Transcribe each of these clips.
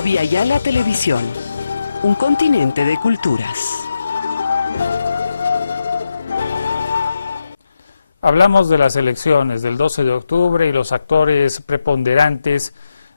la Televisión, un continente de culturas. Hablamos de las elecciones del 12 de octubre y los actores preponderantes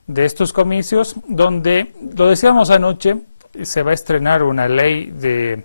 de estos comicios, donde, lo decíamos anoche, se va a estrenar una ley de,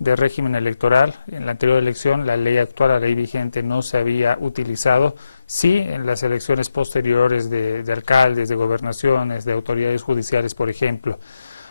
régimen electoral. En la anterior elección, la ley actual, la ley vigente, no se había utilizado. Sí, en las elecciones posteriores de, de alcaldes, de gobernaciones, de autoridades judiciales, por ejemplo.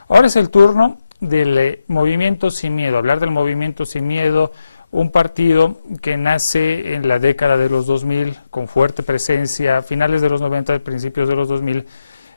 Ahora es el turno del eh, movimiento sin miedo, hablar del movimiento sin miedo, un partido que nace en la década de los 2000 con fuerte presencia, finales de los 90, principios de los 2000,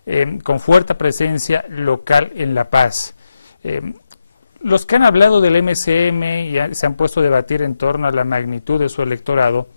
eh, con fuerte presencia local en La Paz. Eh, los que han hablado del MCM y se han puesto a debatir en torno a la magnitud de su electorado,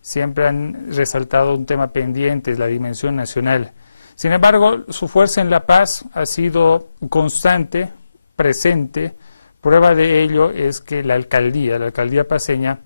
siempre han resaltado un tema pendiente, la dimensión nacional. Sin embargo, su fuerza en La Paz ha sido constante, presente. Prueba de ello es que la alcaldía, la alcaldía paseña,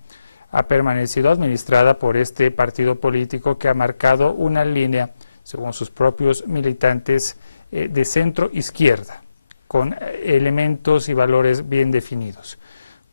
ha permanecido administrada por este partido político que ha marcado una línea, según sus propios militantes, eh, de centro izquierda, con elementos y valores bien definidos.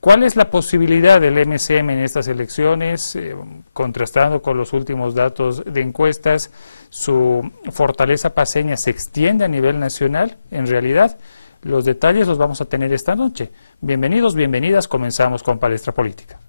¿Cuál es la posibilidad del MCM en estas elecciones? Eh, contrastando con los últimos datos de encuestas, ¿su fortaleza paseña se extiende a nivel nacional en realidad? Los detalles los vamos a tener esta noche. Bienvenidos, bienvenidas, comenzamos con Palestra Política.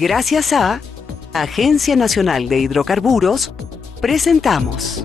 Gracias a Agencia Nacional de Hidrocarburos, presentamos.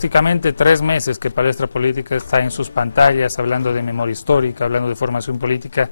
Prácticamente tres meses que Palestra Política está en sus pantallas hablando de memoria histórica, hablando de formación política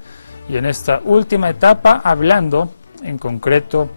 y en esta última etapa hablando en concreto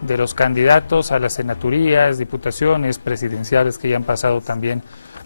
de los candidatos a las senaturías, diputaciones presidenciales que ya han pasado también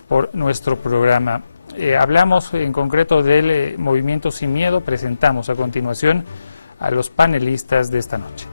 por nuestro programa. Eh, hablamos en concreto del eh, movimiento Sin Miedo, presentamos a continuación a los panelistas de esta noche.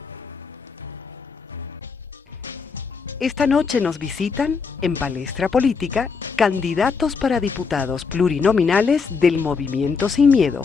Esta noche nos visitan, en Palestra Política, candidatos para diputados plurinominales del Movimiento Sin Miedo,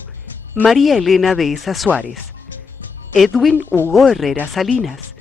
María Elena de Esa Suárez, Edwin Hugo Herrera Salinas,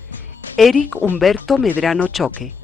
Eric Humberto Medrano Choque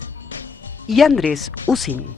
y Andrés Usín.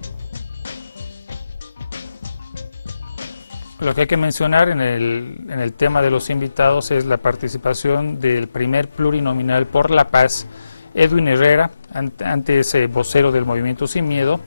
Lo que hay que mencionar en el, en el tema de los invitados es la participación del primer plurinominal por la paz, Edwin Herrera, antes eh, vocero del Movimiento Sin Miedo,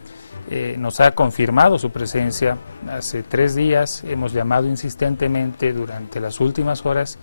eh, nos ha confirmado su presencia hace tres días. Hemos llamado insistentemente durante las últimas horas.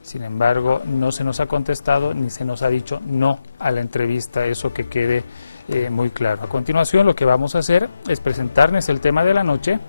Sin embargo, no se nos ha contestado ni se nos ha dicho no a la entrevista, eso que quede eh, muy claro. A continuación, lo que vamos a hacer es presentarles el tema de la noche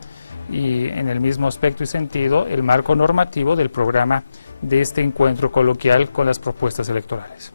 y, en el mismo aspecto y sentido, el marco normativo del programa de este encuentro coloquial con las propuestas electorales.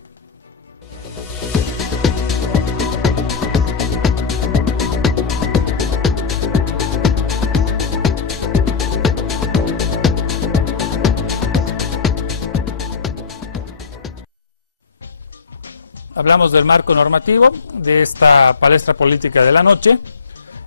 Hablamos del marco normativo de esta palestra política de la noche.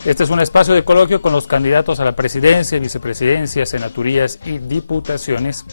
Este es un espacio de coloquio con los candidatos a la presidencia, vicepresidencia, senaturías y diputaciones,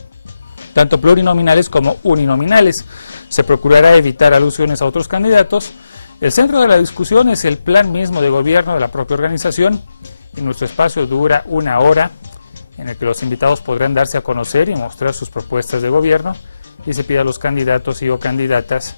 tanto plurinominales como uninominales. Se procurará evitar alusiones a otros candidatos. El centro de la discusión es el plan mismo de gobierno de la propia organización y nuestro espacio dura una hora en el que los invitados podrán darse a conocer y mostrar sus propuestas de gobierno y se pide a los candidatos y o candidatas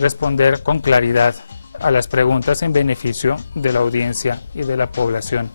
responder con claridad a las preguntas en beneficio de la audiencia y de la población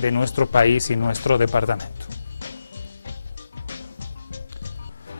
de nuestro país y nuestro departamento.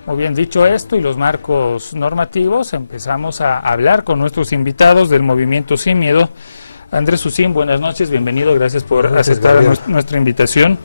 Muy bien, dicho esto y los marcos normativos, empezamos a hablar con nuestros invitados del movimiento Sin Miedo. Andrés Susín, buenas noches, bienvenido, gracias por aceptar nuestra invitación.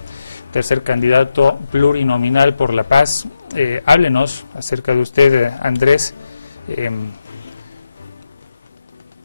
Tercer candidato plurinominal por la paz. Eh, háblenos acerca de usted, Andrés. Em,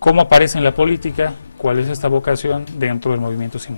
cómo aparece en la política, ¿Cuál es esta vocación dentro del movimiento Sin?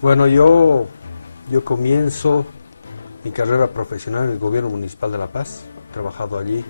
Bueno, yo, yo comienzo mi carrera profesional en el gobierno municipal de La Paz. He trabajado allí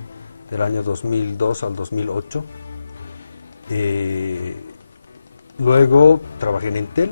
del año 2002 al 2008. Eh, luego trabajé en Entel,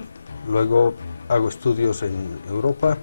luego hago estudios en Europa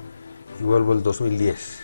y vuelvo el 2010.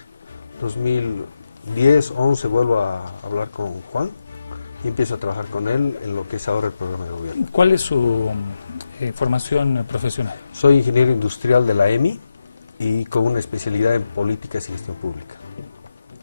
2010, 11 vuelvo a hablar con Juan y empiezo a trabajar con él en lo que es ahora el programa de gobierno. ¿Cuál es su eh, formación profesional? Soy ingeniero industrial de la EMI y con una especialidad en políticas y gestión pública.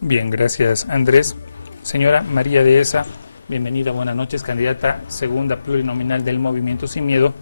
Bien, gracias Andrés. Señora María Dehesa, bienvenida, buenas noches, candidata segunda plurinominal del Movimiento Sin Miedo.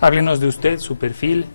Háblenos de usted, su perfil,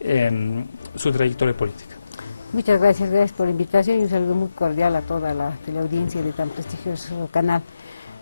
eh, su trayectoria política. Muchas gracias, gracias por la invitación y un saludo muy cordial a toda la teleaudiencia de tan prestigioso canal.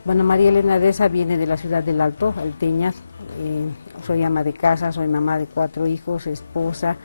Bueno, María Elena Deza viene de la ciudad del Alto, Alteñas. Eh, soy ama de casa, soy mamá de cuatro hijos, esposa.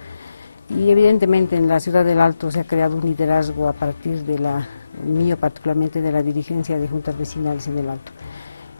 Y evidentemente en la ciudad del Alto se ha creado un liderazgo a partir de la, mío particularmente, de la dirigencia de juntas vecinales en el Alto.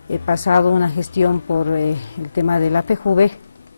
He pasado una gestión por eh, el tema de la PJV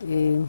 eh,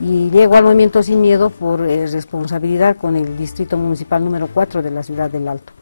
y llego al Movimiento Sin Miedo por responsabilidad con el Distrito Municipal número 4 de la ciudad del Alto.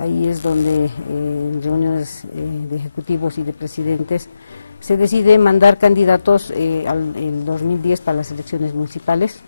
Ahí es donde eh, en reuniones eh, de ejecutivos y de presidentes se decide mandar candidatos eh, al el 2010 para las elecciones municipales.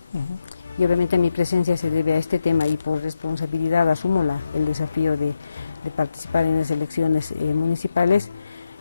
Y obviamente mi presencia se debe a este tema y por responsabilidad asumo la, el desafío de, de, participar en las elecciones municipales.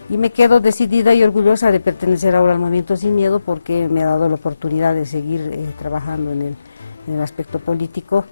Y me quedo decidida y orgullosa de pertenecer ahora al Movimiento Sin Miedo porque me ha dado la oportunidad de seguir trabajando en el, en el aspecto político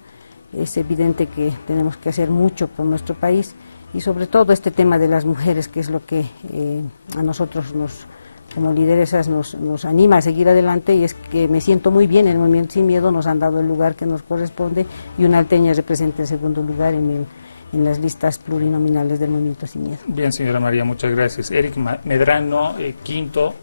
es evidente que tenemos que hacer mucho por nuestro país y sobre todo este tema de las mujeres, que es lo que eh, a nosotros nos, como lideresas nos, nos, anima a seguir adelante y es que me siento muy bien en el Movimiento Sin Miedo, nos han dado el lugar que nos corresponde y una alteña representa el segundo lugar en, el, en las listas plurinominales del Movimiento Sin Miedo. Bien, señora María, muchas gracias. Eric Medrano, eh, quinto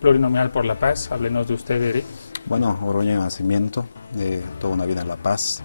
plurinominal por la paz, háblenos de usted, Eric. Bueno, Oroña de nacimiento, de toda una vida en la paz.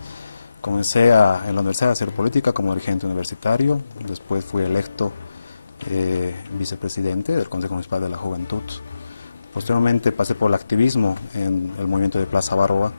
Comencé a, en la universidad a hacer política como dirigente universitario, después fui electo eh, vicepresidente del Consejo Municipal de la Juventud. Posteriormente pasé por el activismo en el movimiento de Plaza Barroa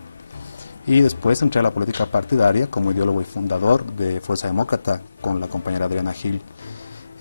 y después entré a la política partidaria como ideólogo y fundador de Fuerza Demócrata con la compañera Adriana Gil.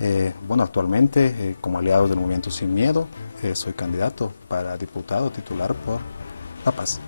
Eh, bueno, actualmente eh, como aliado del movimiento Sin Miedo eh, soy candidato para diputado titular por La Paz.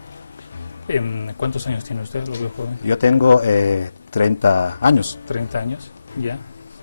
¿Cuántos años tiene usted, lo veo joven? Yo tengo eh, 30 años. 30 años, ya.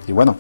Y bueno,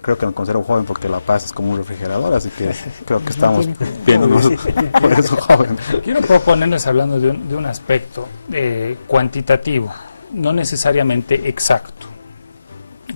creo que me considero joven porque La Paz es como un refrigerador, así que creo que estamos viéndonos por eso joven. Quiero proponerles hablando de un, de un aspecto eh, cuantitativo, no necesariamente exacto.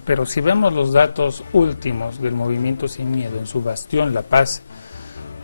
Pero si vemos los datos últimos del movimiento Sin Miedo en su bastión La Paz,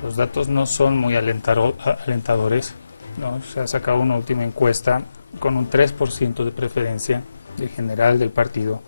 los datos no son muy alentadores ¿no? Se ha sacado una última encuesta con un 3% de preferencia de general del partido.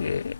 Eh,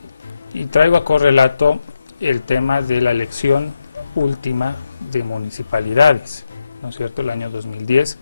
y traigo a correlato el tema de la elección última de municipalidades, ¿no es cierto?, el año 2010,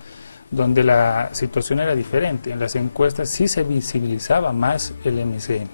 donde la situación era diferente. En las encuestas sí se visibilizaba más el MCM,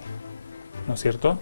¿no es cierto?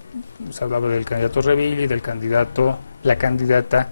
Se hablaba del candidato Revilli, del candidato, la candidata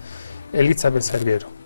Elizabeth Salguero.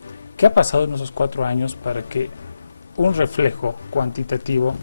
¿Qué ha pasado en esos cuatro años para que un reflejo cuantitativo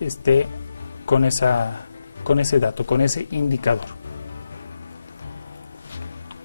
esté con, esa, con ese dato, con ese indicador?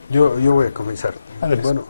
Yo, yo voy a comenzar. Andrés. Bueno,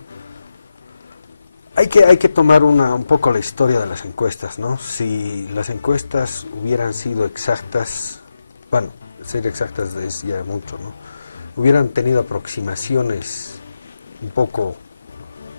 hay que, hay que tomar una, un poco la historia de las encuestas, ¿no? Si las encuestas hubieran sido exactas, bueno, ser exactas es ya mucho, ¿no? Hubieran tenido aproximaciones un poco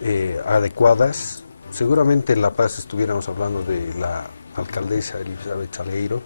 eh, adecuadas, seguramente en La Paz estuviéramos hablando de la alcaldesa Elizabeth Chaleiro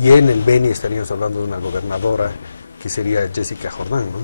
y en el Beni estaríamos hablando de una gobernadora que sería Jessica Jordán. ¿no?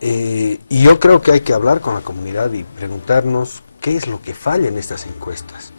Eh, y yo creo que hay que hablar con la comunidad y preguntarnos qué es lo que falla en estas encuestas.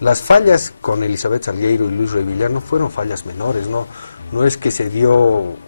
Las fallas con Elizabeth Salgueiro y Luis Revillar no fueron fallas menores, no, no es que se dio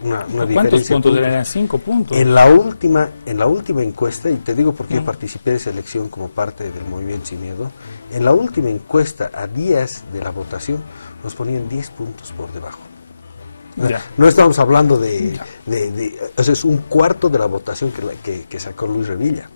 una, una ¿Cuántos diferencia. puntos eran? Cinco puntos. En la última, en la última encuesta, y te digo porque yo Mm. participé de esa elección como parte del Movimiento Sin Miedo, en la última encuesta, a días de la votación, nos ponían 10 puntos por debajo. Ya. No estamos hablando de, de- de- o sea, es un cuarto de la votación que, la- que, que sacó Luis Revilla.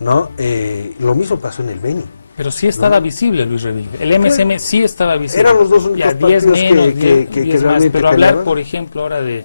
¿no? Eh, lo mismo pasó en el Beni. Pero sí estaba visible Luis Revigue. El MSM sí estaba visible. Eran los dos únicos Ya, 10 partidos menos, que- 10, que- que 10 más. realmente Pero hablar, peleaban. por ejemplo, ahora de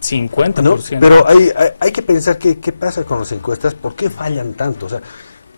50%. ¿no? Pero hay, hay, hay que pensar qué, qué pasa con las encuestas, por qué fallan tanto. O sea,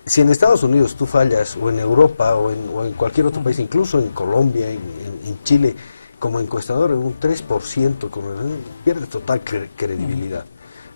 si en Estados Unidos tú fallas, o en Europa, o en, o en cualquier otro país, incluso en Colombia, en, en- en Chile, como encuestador, en un 3%, como, pierdes total cre- credibilidad.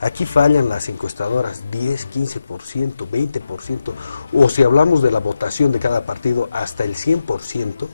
Aquí fallan las encuestadoras 10, 15%, 20%, o si hablamos de la votación de cada partido, hasta el 100%,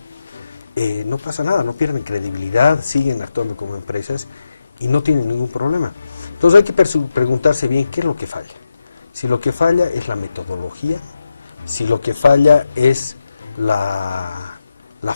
eh, no pasa nada, no pierden credibilidad, siguen actuando como empresas y no tienen ningún problema. Entonces hay que preguntarse bien qué es lo que falla. Si lo que falla es la metodología, si lo que falla es la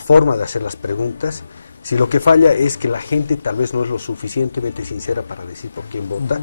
forma de hacer las preguntas, si lo que falla es que la gente tal vez no es lo suficientemente sincera para decir por quién vota,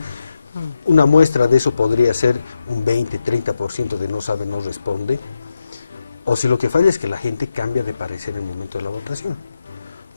una muestra de eso podría ser un 20, 30% de no sabe, no responde, o si lo que falla es que la gente cambia de parecer en el momento de la votación.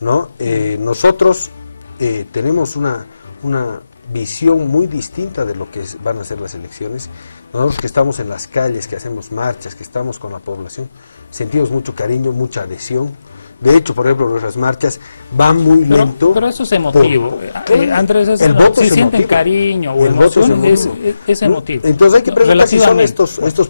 ¿no? Eh, nosotros eh, tenemos una, una visión muy distinta de lo que es- van a ser las elecciones. Nosotros que estamos en las calles, que hacemos marchas, que estamos con la población, sentimos mucho cariño, mucha adhesión. De hecho, por ejemplo, nuestras marchas van muy Pero, lento. pero eso es emotivo. por- Eh, Andrés, eso el no- voto si es sienten emotivo. cariño o El voto es emoción, es, emotivo. es- es emotivo. Entonces hay que preguntar si son estos, estos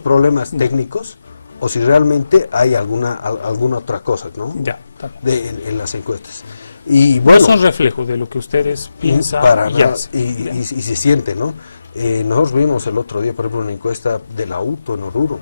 problemas técnicos o si realmente hay alguna, al- alguna otra cosa ¿no? Ya, de, en, en las encuestas. Y No bueno, son reflejos de lo que ustedes piensan para y nada, hacen. y, y- y se siente, ¿no? Eh, nosotros vimos el otro día, por ejemplo, una encuesta de la UTO en Oruro,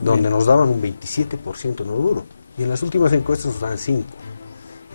donde nos daban un 27% en Oruro, y en las últimas encuestas nos dan 5%.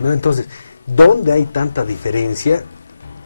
¿no? Entonces, ¿dónde hay tanta diferencia?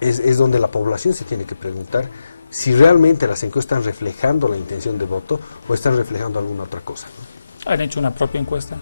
Es, es donde la población se tiene que preguntar si realmente las encuestas están reflejando la intención de voto o están reflejando alguna otra cosa. ¿no? ¿Han hecho una propia encuesta?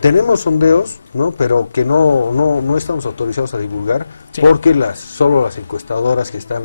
Tenemos sondeos, ¿no? pero que no, no, no estamos autorizados a divulgar Sí. porque las, solo las encuestadoras que están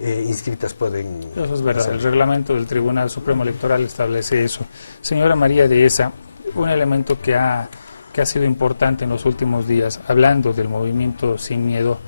eh, inscritas pueden... Eso es verdad. hacer. El reglamento del Tribunal Supremo Electoral establece eso. Señora María Dehesa, un elemento que ha, que ha sido importante en los últimos días, hablando del movimiento Sin Miedo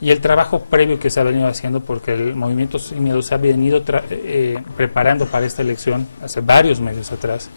y el trabajo previo que se ha venido haciendo, porque el movimiento Sin Miedo se ha venido tra- eh, preparando para esta elección hace varios meses atrás.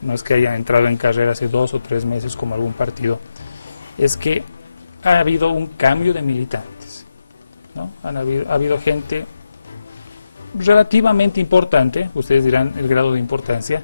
No es que haya entrado en carrera hace dos o tres meses como algún partido. Es que ha habido un cambio de militantes. ¿no? Han habido, ha habido gente relativamente importante, ustedes dirán el grado de importancia,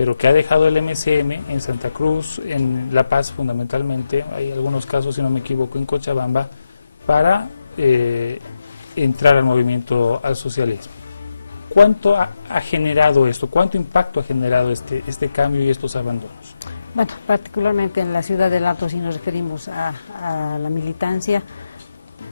pero que ha dejado el MCM en Santa Cruz, en La Paz fundamentalmente, hay algunos casos, si no me equivoco, en Cochabamba, para eh, entrar al movimiento al socialismo. ¿Cuánto ha, generado esto? ¿Cuánto impacto ha generado este, este cambio y estos abandonos? Bueno, particularmente en la ciudad del Alto, si nos referimos a, a la militancia,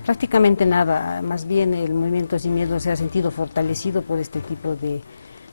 prácticamente nada. Más bien el movimiento Sin Miedo se ha sentido fortalecido por este tipo de,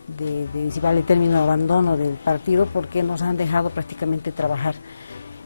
de, de si vale el término, abandono del partido, porque nos han dejado prácticamente trabajar.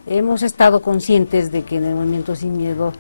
Hemos estado conscientes de que en el movimiento Sin Miedo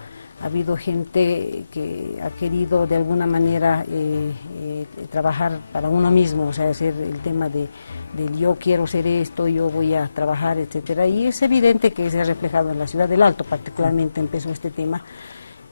ha habido gente que ha querido de alguna manera eh, eh, trabajar para uno mismo, o sea, hacer el tema de, del yo quiero ser esto, yo voy a trabajar, etcétera. Y es evidente que se ha reflejado en la ciudad del Alto, particularmente empezó este tema.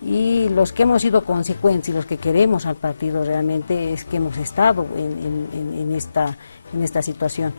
Y los que hemos sido consecuentes y los que queremos al partido realmente es que hemos estado en, esta, en esta situación.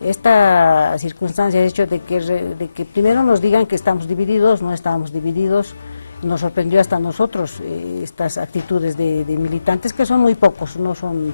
Esta circunstancia ha hecho de que, de que primero nos digan que estamos divididos, no estábamos divididos, nos sorprendió hasta nosotros eh, estas actitudes de, de militantes, que son muy pocos, no son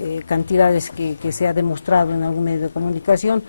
eh, cantidades que, que se ha demostrado en algún medio de comunicación.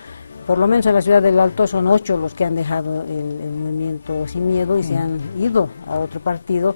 Por lo menos en la ciudad del Alto son ocho los que han dejado el, el movimiento sin miedo y se han ido a otro partido.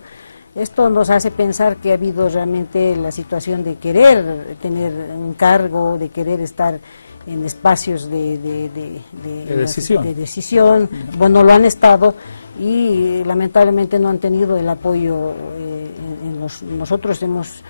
Esto nos hace pensar que ha habido realmente la situación de querer tener un cargo, de querer estar en espacios de, de- de- de- De decisión. de decisión. Bueno, lo han estado y lamentablemente no han tenido el apoyo. eh, en- en los- nosotros hemos,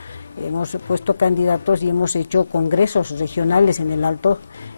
hemos puesto candidatos y hemos hecho congresos regionales en el Alto,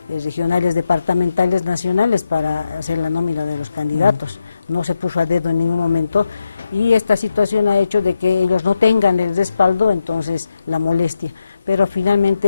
regionales, departamentales, nacionales para hacer la nómina de los candidatos. No se puso a dedo en ningún momento y esta situación ha hecho de que ellos no tengan el respaldo, entonces la molestia. Pero finalmente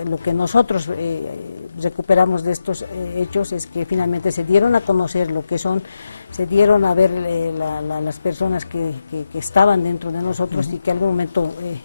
eh, lo que nosotros eh, recuperamos de estos eh, hechos es que finalmente se dieron a conocer lo que son, se dieron a ver eh, la- la- las personas que, que- que estaban dentro de nosotros y que en algún momento eh,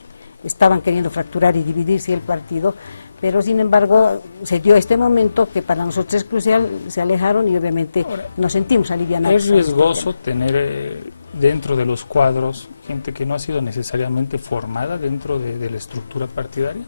estaban queriendo fracturar y dividirse el partido, Pero sin embargo, se dio este momento que para nosotros es crucial, se alejaron y obviamente nos sentimos aliviados. Es riesgoso tener eh, dentro de los cuadros gente que no ha sido necesariamente formada dentro de la estructura partidaria.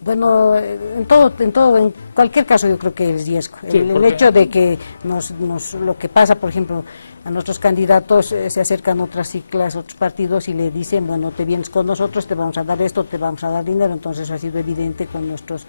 Bueno, en todo, en todo, en cualquier caso yo creo que es riesgo. el, hecho de que nos, nos, lo que pasa, por ejemplo, a nuestros candidatos eh, se acercan otras ciclas, otros partidos y le dicen, bueno, te vienes con nosotros, te vamos a dar esto, te vamos a dar dinero, entonces ha sido evidente con nuestros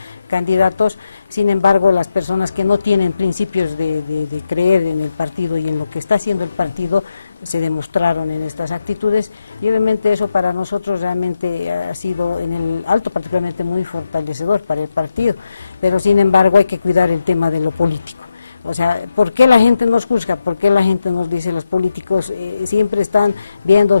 candidatos. Sin embargo, las personas que no tienen principios de, de creer en el partido y en lo que está haciendo el partido se demostraron en estas actitudes y obviamente eso para nosotros realmente ha sido en el alto particularmente muy fortalecedor para el partido, pero sin embargo hay que cuidar el tema de lo político. O sea, ¿por qué la gente nos juzga? ¿Por qué la gente nos dice los políticos eh, siempre están viendo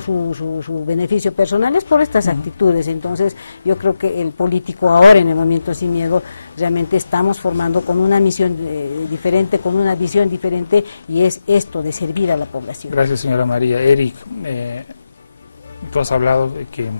su, su, beneficio personal? Es por estas actitudes. Entonces, yo creo que el político ahora en el Movimiento Sin Miedo realmente estamos formando con una misión eh, diferente, con una visión diferente y es esto de servir a la población. Gracias, señora María. Eric, eh, tú has hablado de que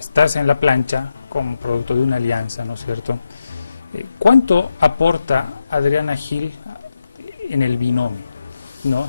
estás en la plancha como producto de una alianza, ¿no es cierto? ¿Cuánto aporta Adriana Gil en el binomio, ¿no?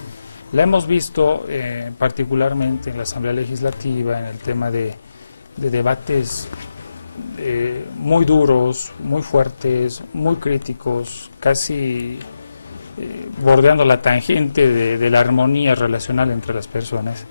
La hemos visto eh, particularmente en la Asamblea Legislativa, en el tema de, debates eh, muy duros, muy fuertes, muy críticos, casi eh, bordeando la tangente de, la armonía relacional entre las personas.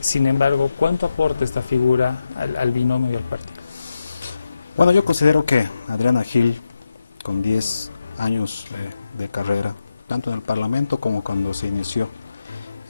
sin embargo, ¿cuánto aporta esta figura al, binomio y al partido? Bueno, yo considero que Adriana Gil, con 10 años de carrera, tanto en el Parlamento como cuando se inició.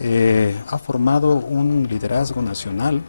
Eh, ha formado un liderazgo nacional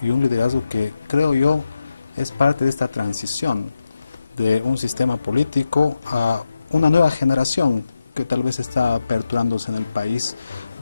y un liderazgo que creo yo es parte de esta transición de un sistema político a una nueva generación que tal vez está aperturándose en el país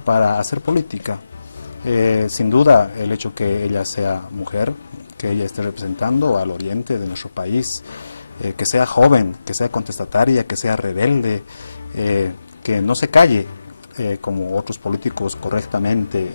para hacer política. Eh, sin duda el hecho que ella sea mujer, que ella esté representando al oriente de nuestro país, eh, que sea joven, que sea contestataria, que sea rebelde, que no se calle eh, como otros políticos correctamente,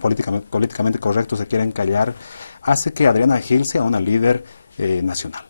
políticamente, políticamente correctos se quieren callar, hace que Adriana Gil sea una líder eh, nacional.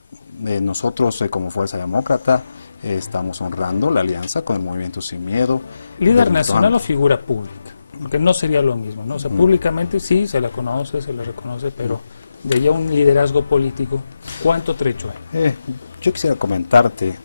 Eh, nosotros, como Fuerza Demócrata, estamos honrando la alianza con el Movimiento Sin Miedo. ¿Líder nacional o figura pública? Porque no sería lo mismo, ¿no? O sea, mm. públicamente sí, se la conoce, se le reconoce, pero de allá un liderazgo político, ¿cuánto trecho hay? yo quisiera comentarte,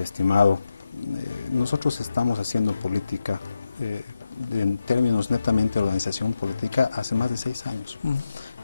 estimado, eh, nosotros estamos haciendo política eh, en términos netamente de organización política hace más de seis años. Mm.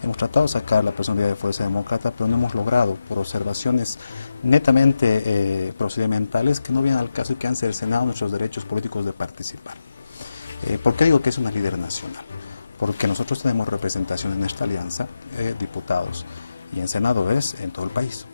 Hemos tratado de sacar la personalidad de Fuerza Demócrata, pero no hemos logrado por observaciones netamente eh, procedimentales que no vienen al caso y que han cercenado nuestros derechos políticos de participar. ¿Por qué digo que es una líder nacional? Porque nosotros tenemos representación en esta alianza, diputados y en senadores en todo el país.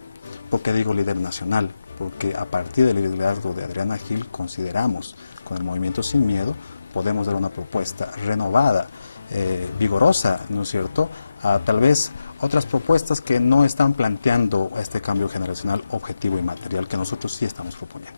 ¿Por qué digo líder nacional? Porque a partir del liderazgo de Adriana Gil consideramos con el movimiento Sin Miedo podemos dar una propuesta renovada, eh, vigorosa, ¿no es cierto?, a tal vez otras propuestas que no están planteando este cambio generacional objetivo y material que nosotros sí estamos proponiendo.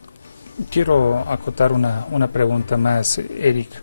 Quiero acotar una, una pregunta más, Eric.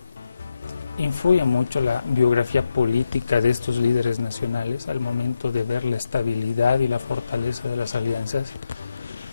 ¿Influye mucho la biografía política de estos líderes nacionales al momento de ver la estabilidad y la fortaleza de las alianzas?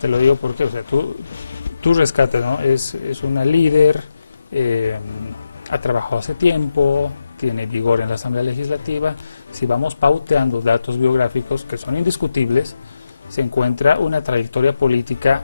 Te lo digo porque, o sea, tú, tú rescatas, ¿no? Es, es una líder, eh, ha trabajado hace tiempo, tiene vigor en la Asamblea Legislativa. Si vamos pauteando datos biográficos que son indiscutibles, se encuentra una trayectoria política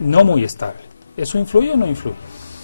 no muy estable. ¿Eso influye o no influye?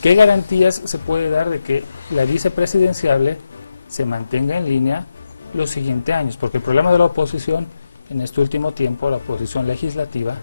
¿Qué garantías se puede dar de que la vicepresidenciable se mantenga en línea los siguientes años? Porque el problema de la oposición en este último tiempo la posición legislativa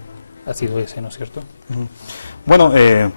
ha sido ese, ¿no es cierto? Bueno, eh,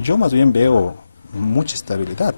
yo más bien veo mucha estabilidad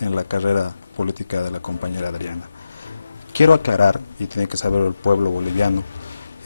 en la carrera política de la compañera Adriana. Quiero aclarar, y tiene que saber el pueblo boliviano,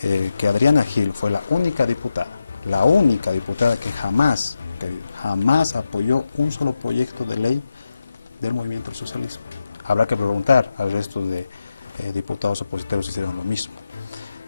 eh, que Adriana Gil fue la única diputada, la única diputada que jamás, que jamás apoyó un solo proyecto de ley del movimiento socialismo. Habrá que preguntar al resto de eh, diputados opositores si hicieron lo mismo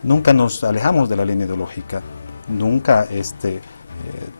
nunca nos alejamos de la línea ideológica, nunca este, eh,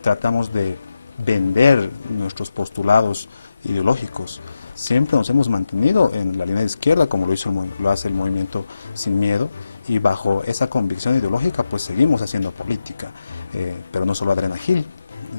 tratamos de vender nuestros postulados ideológicos. Siempre nos hemos mantenido en la línea de izquierda, como lo, hizo, lo hace el movimiento Sin Miedo, y bajo esa convicción ideológica pues seguimos haciendo política, eh, pero no solo Adriana Gil,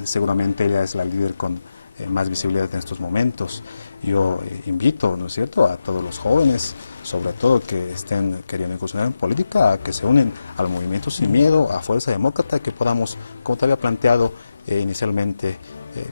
seguramente ella es la líder con eh, más visibilidad en estos momentos. Yo eh, invito, ¿no es cierto?, a todos los jóvenes, sobre todo que estén queriendo incursionar en política, a que se unen al movimiento sin miedo, a Fuerza Demócrata, que podamos, como te había planteado inicialmente,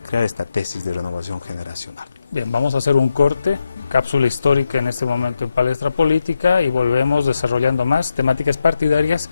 crear esta tesis de renovación generacional. Bien, vamos a hacer un corte, cápsula histórica en este momento en Palestra Política y volvemos desarrollando más temáticas partidarias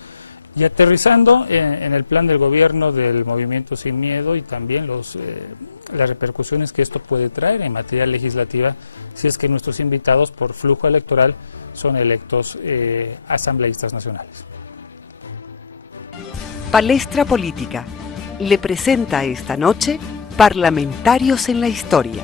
y aterrizando en, el plan del gobierno del Movimiento Sin Miedo y también los, eh, las repercusiones que esto puede traer en materia legislativa si es que nuestros invitados por flujo electoral son electos eh, asambleístas nacionales. Palestra Política le presenta esta noche Parlamentarios en la Historia.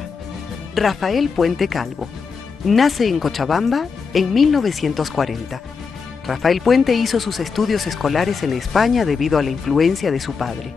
Rafael Puente Calvo. Nace en Cochabamba en 1940. Rafael Puente hizo sus estudios escolares en España debido a la influencia de su padre.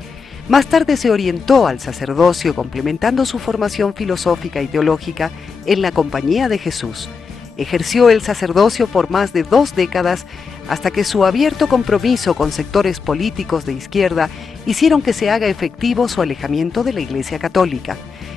Más tarde se orientó al sacerdocio complementando su formación filosófica y teológica en la Compañía de Jesús. Ejerció el sacerdocio por más de dos décadas hasta que su abierto compromiso con sectores políticos de izquierda hicieron que se haga efectivo su alejamiento de la Iglesia Católica.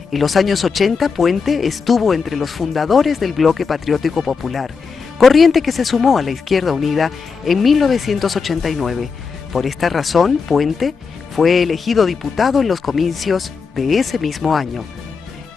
En los años 80, Puente estuvo entre los fundadores del Bloque Patriótico Popular, corriente que se sumó a la Izquierda Unida en 1989. Por esta razón, Puente fue elegido diputado en los comicios de ese mismo año.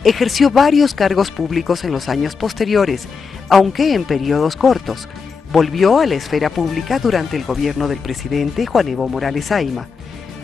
Ejerció varios cargos públicos en los años posteriores, aunque en periodos cortos. Volvió a la esfera pública durante el gobierno del presidente Juan Evo Morales Aima.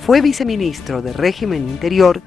Fue viceministro de Régimen Interior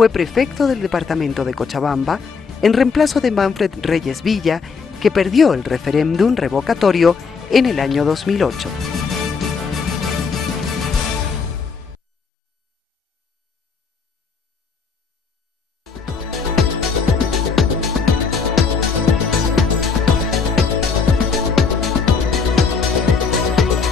fue prefecto del departamento de Cochabamba en reemplazo de Manfred Reyes Villa, que perdió el referéndum revocatorio en el año 2008.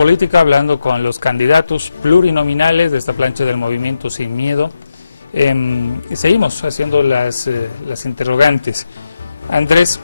Política hablando con los candidatos plurinominales de esta plancha del movimiento Sin Miedo. Em, seguimos haciendo las, eh, las interrogantes. Andrés,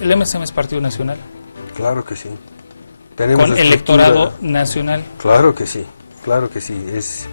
¿el MSM es Partido Nacional? Claro que sí. Tenemos ¿Con electorado nacional? Claro que sí, claro que sí. Es,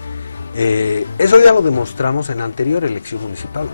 eh, eso ya lo demostramos en la anterior elección municipal.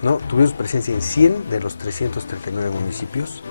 ¿no? Tuvimos presencia en 100 de los 339 municipios.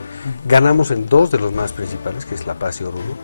Ganamos en dos de los más principales, que es La Paz y Oruro.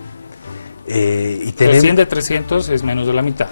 Eh, y tenemos... 100 de 300 es menos de la mitad.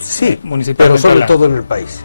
Sí, pero sobre todo en el país.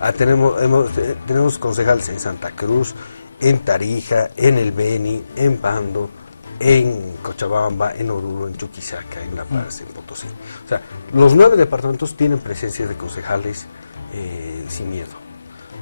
Ah, tenemos, eh, tenemos concejales en Santa Cruz, en Tarija, en El Beni, en Pando, en Cochabamba, en Oruro, en Chuquisaca, en La Paz, en Potosí. O sea, los nueve departamentos tienen presencia de concejales eh, sin miedo.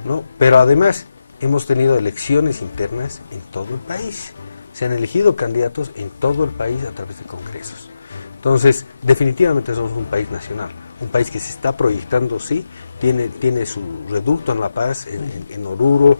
¿no? Pero además hemos tenido elecciones internas en todo el país. Se han elegido candidatos en todo el país a través de congresos. Entonces, definitivamente somos un país nacional, un país que se está proyectando, sí, tiene, tiene su reducto en La Paz, en, Oruro,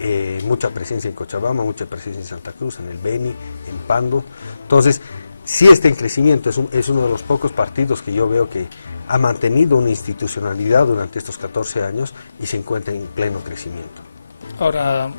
eh, mucha presencia en Cochabamba, mucha presencia en Santa Cruz, en el Beni, en Pando. Entonces, sí está en crecimiento, es, es uno de los pocos partidos que yo veo que ha mantenido una institucionalidad durante estos 14 años y se encuentra en pleno crecimiento. Ahora,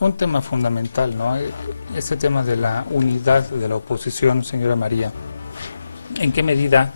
un tema fundamental, ¿no? Ese tema de la unidad de la oposición, señora María. ¿En qué medida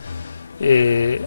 eh,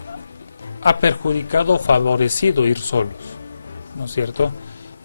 ha perjudicado o favorecido ir solos? ¿No es cierto?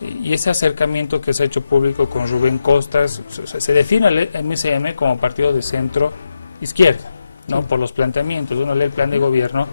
Y ese acercamiento que se ha hecho público con Rubén Costas, se define el MCM como partido de centro izquierda, ¿no? Por los planteamientos. Uno lee el plan de gobierno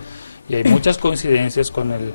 y hay muchas coincidencias con el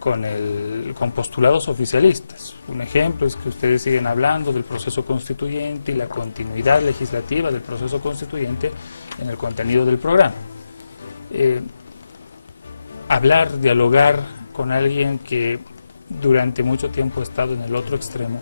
con el con postulados oficialistas. Un ejemplo es que ustedes siguen hablando del proceso constituyente y la continuidad legislativa del proceso constituyente en el contenido del programa. Eh, hablar, dialogar con alguien que durante mucho tiempo ha estado en el otro extremo,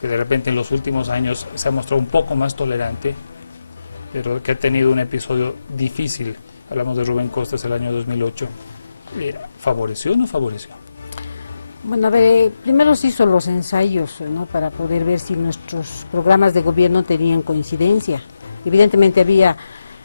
que de repente en los últimos años se ha mostrado un poco más tolerante, pero que ha tenido un episodio difícil hablamos de Rubén Costas el año 2008, ¿favoreció o no favoreció? Bueno, a ver, primero se hizo los ensayos ¿no? para poder ver si nuestros programas de gobierno tenían coincidencia. Evidentemente había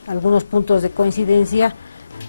algunos puntos de coincidencia,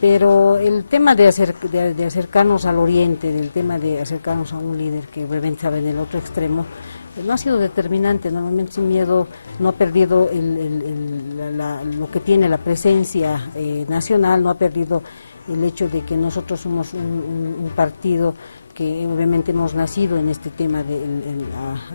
pero el tema de, de, acercarnos al oriente, del tema de acercarnos a un líder que realmente estaba en el otro extremo, pues no ha sido determinante. Normalmente sin miedo no ha perdido lo que tiene la presencia eh, nacional, no ha perdido el hecho de que nosotros somos un, partido que obviamente hemos nacido en este tema de,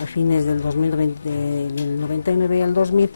a, fines del, 2020, del 99 al 2000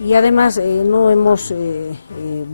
y además eh, no hemos eh,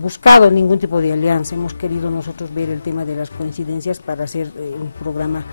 buscado ningún tipo de alianza, hemos querido nosotros ver el tema de las coincidencias para hacer un programa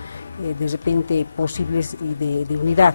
de repente posibles y de unidad.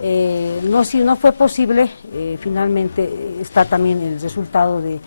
Eh, no, si no fue posible, eh, finalmente está también el resultado de,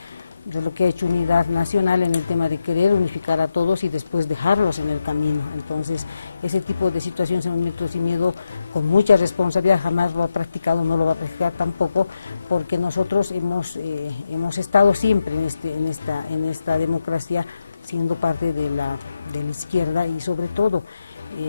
lo que ha hecho Unidad Nacional en el tema de querer unificar a todos y después dejarlos en el camino. Entonces, ese tipo de situaciones en momentos sin miedo, con mucha responsabilidad, jamás lo ha practicado, no lo va a practicar tampoco, porque nosotros hemos, eh, hemos estado siempre en, este, en, esta, en esta democracia siendo parte de la, de la izquierda y sobre todo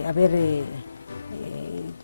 haber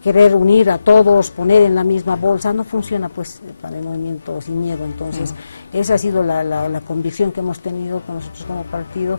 querer unir a todos, poner en la misma bolsa, no funciona pues para el movimiento sin miedo. Entonces, esa ha sido la, la, convicción que hemos tenido con nosotros como partido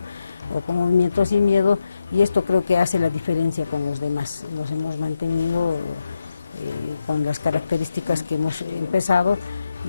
o como movimiento sin miedo y esto creo que hace la diferencia con los demás. Nos hemos mantenido eh, con las características que hemos empezado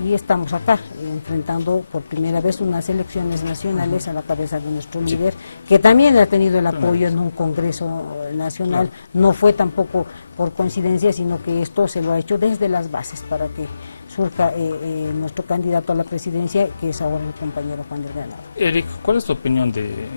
y estamos acá enfrentando por primera vez unas elecciones nacionales a la cabeza de nuestro líder, que también ha tenido el apoyo en un Congreso Nacional. No fue tampoco por coincidencia, sino que esto se lo ha hecho desde las bases para que surja eh, eh, nuestro candidato a la presidencia, que es ahora el compañero Juan del Granado. Eric, ¿cuál es tu opinión de,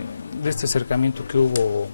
este acercamiento que hubo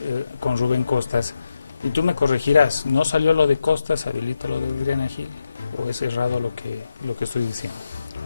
eh, con Rubén Costas? Y tú me corregirás, ¿no salió lo de Costas, habilita lo de Adriana Gil? O es errado lo que, lo que estoy diciendo?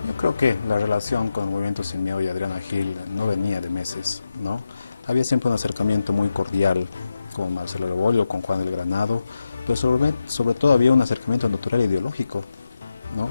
Yo creo que la relación con Movimiento Sin Miedo y Adriana Gil no venía de meses, ¿no? Había siempre un acercamiento muy cordial con Marcelo Rebollo, con Juan del Granado, pero sobre, sobre todo había un acercamiento natural e ideológico, ¿no?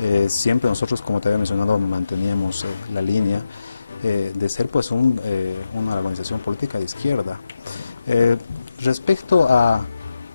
Eh, siempre nosotros, como te había mencionado, manteníamos eh, la línea eh, de ser pues un, una organización política de izquierda. respecto a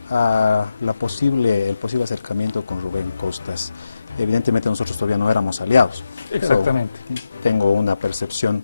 a la posible, el posible acercamiento con Rubén Costas. Evidentemente nosotros todavía no éramos aliados. Exactamente. Tengo una percepción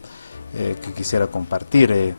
eh, que quisiera compartir. Eh,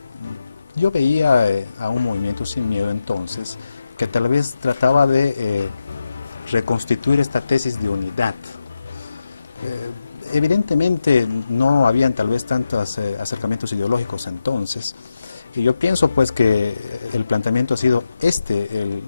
yo veía eh, a un movimiento sin miedo entonces que tal vez trataba de reconstituir esta tesis de unidad. evidentemente no habían tal vez tantos acercamientos ideológicos entonces, y yo pienso pues que el planteamiento ha sido este, el,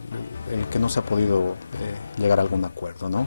que no se ha podido eh, llegar a algún acuerdo, ¿no?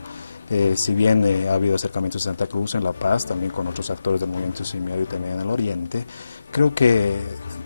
Eh, si bien eh, ha habido acercamientos en Santa Cruz, en La Paz, también con otros actores del movimiento sin miedo y también en el Oriente, creo que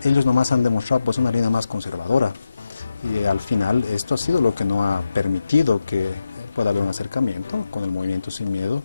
ellos nomás han demostrado pues una línea más conservadora y al final esto ha sido lo que no ha permitido que pueda haber un acercamiento con el movimiento sin miedo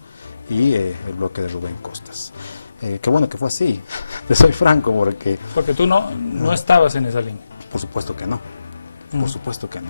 y el bloque de Rubén Costas. Eh, qué bueno que fue así, te soy franco, porque... Porque tú no, no estabas en esa línea. Por supuesto que no, por mm. supuesto que no.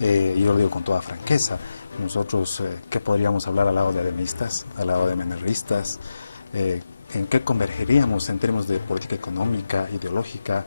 Eh, yo lo digo con toda franqueza. Nosotros, eh, ¿qué podríamos hablar al lado de ademistas, al lado de menerristas? ¿En qué convergeríamos en términos de política económica, ideológica?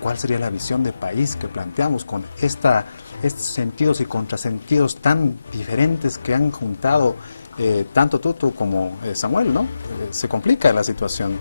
¿Cuál sería la visión de país que planteamos con esta, estos sentidos y contrasentidos tan diferentes que han juntado eh, tanto tú, como eh, Samuel, ¿no? Eh, se complica la situación.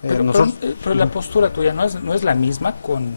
Pero, la postura tuya no es, no es la misma con,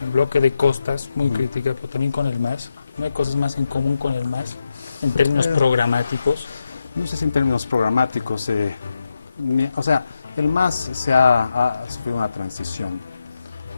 el bloque de costas, muy crítica, pero también con el MAS. ¿No hay cosas más en común con el MAS en términos programáticos? No sé si en términos programáticos. o sea, el MAS se ha, sufrido una transición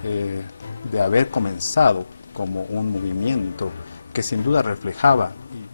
de haber comenzado como un movimiento que sin duda reflejaba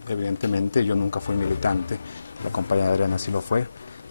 evidentemente yo nunca fui militante, la compañía de Adriana sí lo fue,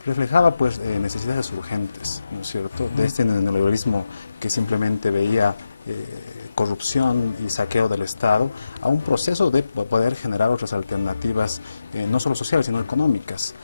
reflejaba pues eh, necesidades urgentes, ¿no es cierto?, de este neoliberalismo que simplemente veía eh, corrupción y saqueo del Estado a un proceso de poder generar otras alternativas, eh, no solo sociales, sino económicas.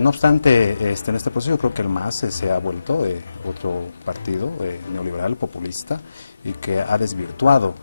no obstante, este, en este proceso creo que el MAS se ha vuelto otro partido neoliberal, populista, y que ha desvirtuado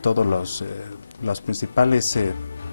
todos los, los principales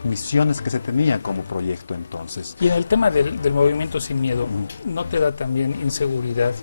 misiones que se tenía como proyecto entonces. Y en el tema del, movimiento sin miedo, ¿no te da también inseguridad?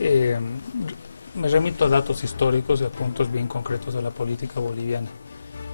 Eh, me remito a datos históricos y a puntos bien concretos de la política boliviana.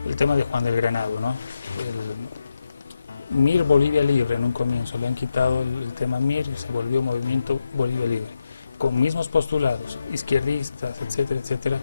el tema de Juan del Granado, ¿no? El MIR Bolivia Libre en un comienzo, le han quitado el, tema MIR y se volvió Movimiento Bolivia Libre, con mismos postulados, izquierdistas, etcétera, etcétera,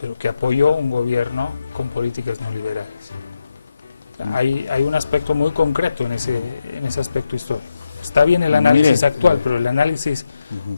pero que apoyó un gobierno con políticas neoliberales. Hay, hay un aspecto muy concreto en ese, en ese aspecto histórico. Está bien el análisis actual, pero el análisis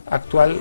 actual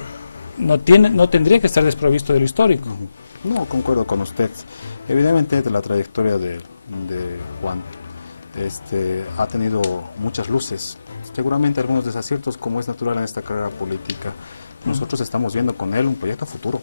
no, tiene, no tendría que estar desprovisto de lo histórico. No, concuerdo con usted. Evidentemente de la trayectoria de, de Juan este, ha tenido muchas luces, seguramente algunos desaciertos como es natural en esta carrera política. Nosotros estamos viendo con él un proyecto futuro.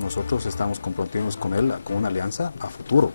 Nosotros estamos comprometidos con él con una alianza a futuro.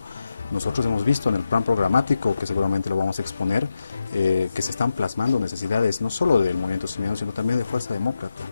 Nosotros hemos visto en el plan programático, que seguramente lo vamos a exponer, eh, que se están plasmando necesidades no solo del movimiento ciudadano, sino también de Fuerza Demócrata.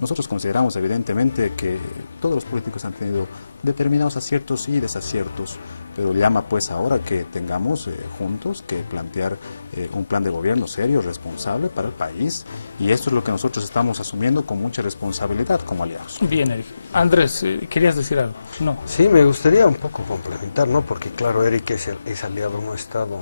Nosotros consideramos evidentemente que todos los políticos han tenido determinados aciertos y desaciertos, pero llama pues ahora que tengamos eh, juntos que plantear eh, un plan de gobierno serio, responsable para el país, y esto es lo que nosotros estamos asumiendo con mucha responsabilidad como aliados. Bien, Eric. Andrés, ¿querías decir algo? No. Sí, me gustaría un poco complementar, ¿no? Porque claro, Eric es, es aliado, no ha estado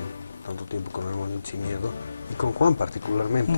tanto tiempo con el movimiento sin miedo y con Juan particularmente.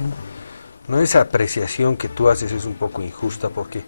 No esa apreciación que tú haces es un poco injusta porque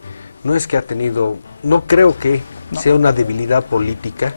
no es que ha tenido, no creo que sea una debilidad política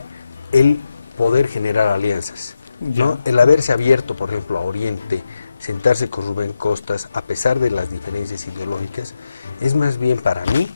el poder generar alianzas. ¿No? El haberse abierto, por ejemplo, a Oriente, sentarse con Rubén Costas, a pesar de las diferencias ideológicas, es más bien para mí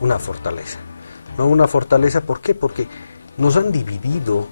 una fortaleza. ¿no? Una fortaleza, ¿por qué? Porque nos han dividido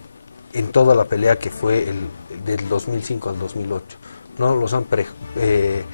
en toda la pelea que fue el, del 2005 al 2008. ¿no? Los han, eh,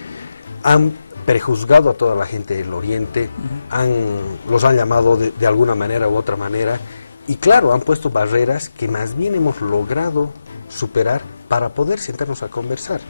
han prejuzgado a toda la gente del Oriente, han, los han llamado de, de, alguna manera u otra manera, y claro, han puesto barreras que más bien hemos logrado superar para poder sentarnos a conversar.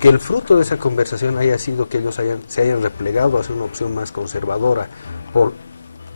Que el fruto de esa conversación haya sido que ellos hayan, se hayan replegado a ser una opción más conservadora, por,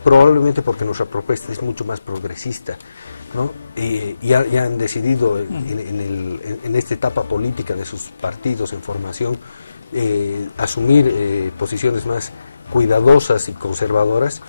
probablemente porque nuestra propuesta es mucho más progresista. ¿no? y, y, han decidido en, en, el, en, esta etapa política de sus partidos en formación eh, asumir eh, posiciones más cuidadosas y conservadoras,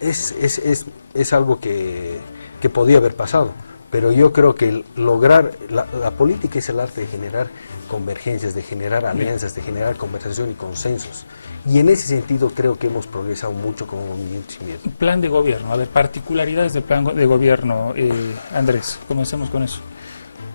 es, es, es, es algo que, que, podía haber pasado. Pero yo creo que lograr, la, la, política es el arte de generar convergencias, de generar alianzas, de generar conversación y consensos. Y en ese sentido creo que hemos progresado mucho como movimiento sin. Plan de gobierno, a ver, particularidades del plan de gobierno, eh, Andrés, comencemos con eso.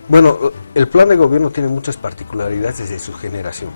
Bueno, el plan de gobierno tiene muchas particularidades desde su generación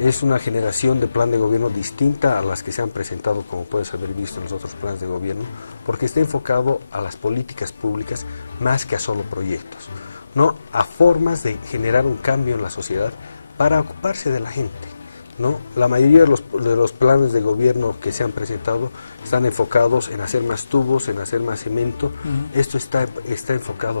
es una generación de plan de gobierno distinta a las que se han presentado, como puedes haber visto en los otros planes de gobierno, porque está enfocado a las políticas públicas más que a solo proyectos, no a formas de generar un cambio en la sociedad para ocuparse de la gente. ¿no? La mayoría de los, de los planes de gobierno que se han presentado están enfocados en hacer más tubos, en hacer más cemento. Uh -huh. Esto está, está enfocado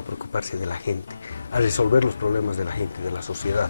a preocuparse de la gente, a resolver los problemas de la gente, de la sociedad.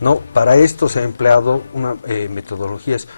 No, para esto se ha empleado una, eh, metodologías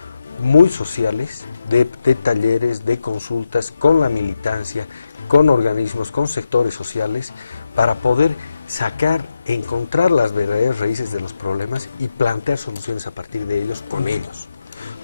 muy sociales, de, de, talleres, de consultas con la militancia, con organismos, con sectores sociales, para poder sacar, encontrar las verdaderas raíces de los problemas y plantear soluciones a partir de ellos con ellos.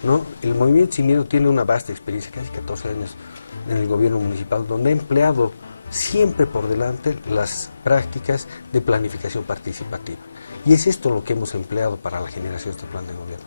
¿no? El movimiento Sin Miedo tiene una vasta experiencia, casi 14 años en el gobierno municipal, donde ha empleado siempre por delante las prácticas de planificación participativa. Y es esto lo que hemos empleado para la generación de este plan de gobierno.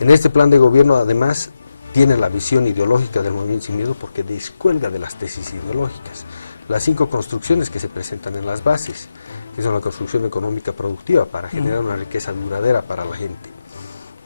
En este plan de gobierno, además, tiene la visión ideológica del movimiento sin miedo porque descuelga de las tesis ideológicas. Las cinco construcciones que se presentan en las bases, que son la construcción económica productiva para generar una riqueza duradera para la gente.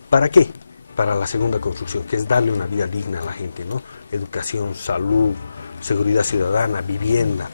¿Para qué? Para la segunda construcción, que es darle una vida digna a la gente, ¿no? Educación, salud, seguridad ciudadana, vivienda,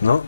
¿no?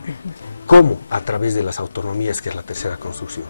¿Cómo? A través de las autonomías, que es la tercera construcción.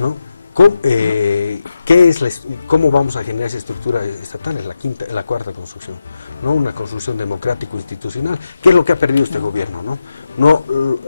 ¿No? ¿Cómo, eh, ¿qué es la, ¿Cómo vamos a generar esa estructura estatal? Es la, quinta, la cuarta construcción. ¿no? Una construcción democrático-institucional. ¿Qué es lo que ha perdido este gobierno? No, no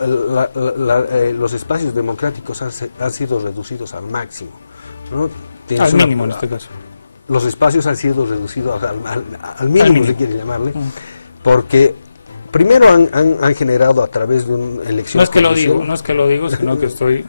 la, la, eh, los espacios democráticos han, han, sido reducidos al máximo. ¿no? Al una, mínimo en este caso. Los espacios han sido reducidos al, al, al mínimo, mínimo. si quiere llamarle, mm. porque primero han, han, han, generado a través de una elección. No es que lo digo, no es que lo digo, sino que estoy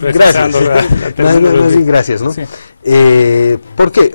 Gracias. gracias, ¿no? Eh, porque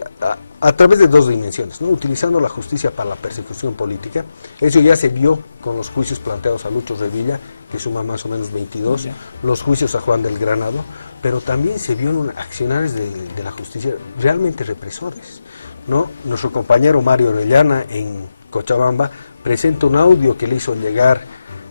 a, través de dos dimensiones, ¿no? Utilizando la justicia para la persecución política, eso ya se vio con los juicios planteados a Lucho Revilla, que suma más o menos 22, los juicios a Juan del Granado, pero también se vio en accionarios de, de la justicia realmente represores, ¿no? Nuestro compañero Mario Orellana en Cochabamba presenta un audio que le hizo llegar,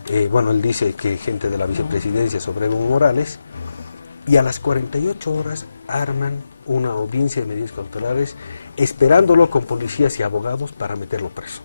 eh, bueno, él dice que gente de la vicepresidencia sobre Evo Morales, y a las 48 horas arman una audiencia de medidas cautelares esperándolo con policías y abogados para meterlo preso.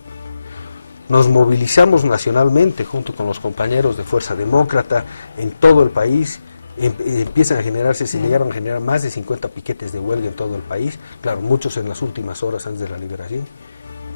Nos movilizamos nacionalmente junto con los compañeros de Fuerza Demócrata en todo el país. Em, empiezan a generarse, se llegaron a generar más de 50 piquetes de huelga en todo el país, claro, muchos en las últimas horas antes de la liberación,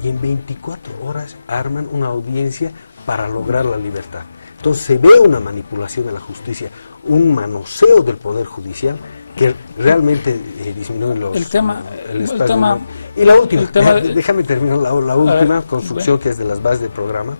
y en 24 horas arman una audiencia para lograr la libertad. Entonces se ve una manipulación de la justicia, un manoseo del Poder Judicial que realmente eh, disminuye los, el tema, el, tema y la última, déjame terminar la, última construcción que es de las bases del programa,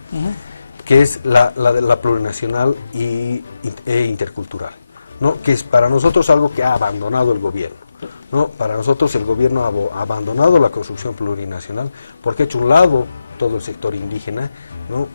que es la, la, de la plurinacional y, e intercultural, ¿no? que es para nosotros algo que ha abandonado el gobierno. ¿no? Para nosotros el gobierno ha, abandonado la construcción plurinacional porque ha hecho un lado todo el sector indígena. ¿no?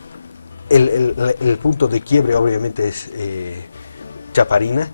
El, el, punto de quiebre obviamente es eh, Chaparina,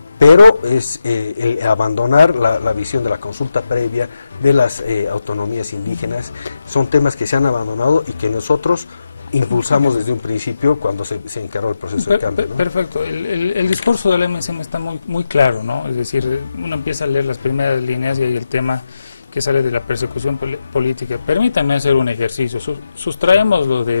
pero es eh, abandonar la, visión de la consulta previa de las eh, autonomías indígenas. Son temas que se han abandonado y que nosotros impulsamos desde un principio cuando se, encaró el proceso de cambio. Perfecto. El, discurso del MSM está muy, muy claro, ¿no? Es decir, uno empieza a leer las primeras líneas y hay el tema que sale de la persecución política. Permítanme hacer un ejercicio. Sustraemos lo de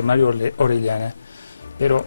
Mario Orellana, pero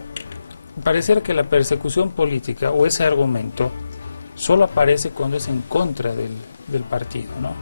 parecer que la persecución política o ese argumento solo aparece cuando es en contra del, del partido, ¿no?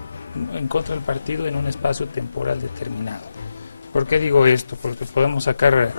En contra del partido en un espacio temporal determinado. ¿Por qué digo esto? Porque podemos sacar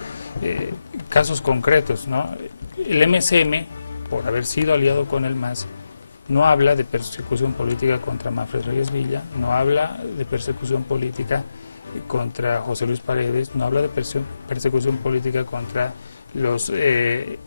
eh, casos concretos, ¿no? El MCM, por haber sido aliado con el MAS, no habla de persecución política contra Manfred Reyes Villa, no habla de persecución política contra José Luis Paredes, no habla de persecución política contra los eh,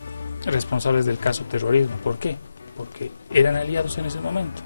responsables del caso terrorismo. ¿Por qué? Porque eran aliados en ese momento.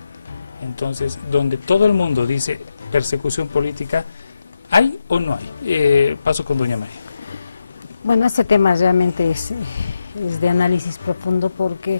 Entonces, donde todo el mundo dice persecución política, ¿hay o no hay? Eh, paso con doña María. Bueno, este tema realmente es, de análisis profundo porque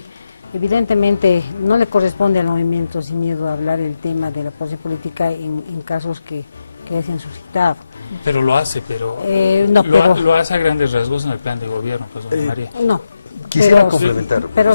evidentemente no le corresponde al movimiento sin miedo a hablar el tema de la posición política en, casos que, que se han suscitado. Pero lo hace, pero, eh, no, lo, hace a grandes rasgos en el plan de gobierno, pues, eh, María. No. Quisiera pero, complementar. Pero,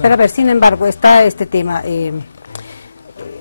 pero, a ver, sin embargo, está este tema. Eh,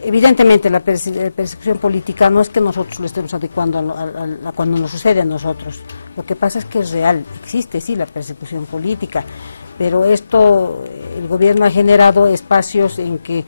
evidentemente, la persecución política no es que nosotros lo estemos adecuando a, cuando nos sucede a nosotros. Lo que pasa es que es real. Existe, sí, la persecución política. Pero esto, el gobierno ha generado espacios en que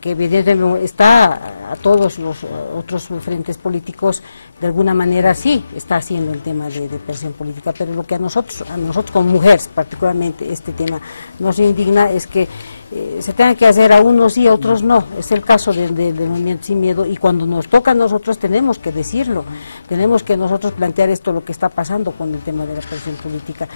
que evidentemente está a todos los otros frentes políticos de alguna manera sí está haciendo el tema de, presión política, pero lo que a nosotros, a nosotros como mujeres particularmente este tema nos indigna es que eh, se tenga que hacer a unos sí, a otros no. Es el caso del, movimiento sin miedo y cuando nos toca a nosotros tenemos que decirlo, tenemos que nosotros plantear esto, lo que está pasando con el tema de la presión política.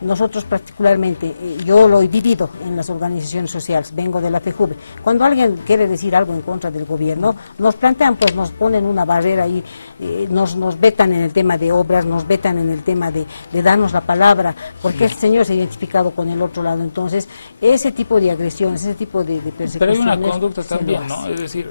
Nosotros particularmente, eh, yo lo he vivido en las organizaciones sociales, vengo de la FEJUVE. Cuando alguien quiere decir algo en contra del gobierno, nos plantean, pues nos ponen una barrera y eh, nos, nos vetan en el tema de obras, nos vetan en el tema de, darnos la palabra, porque el señor se ha identificado con el otro lado. Entonces, ese tipo de agresiones ese tipo de, de Pero hay una conducta también, ¿no? Es decir,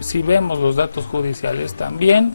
si, vemos los datos judiciales, también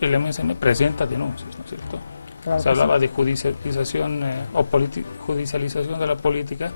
el MSM presenta denuncias, ¿no es cierto? Se hablaba de judicialización eh, o judicialización de la política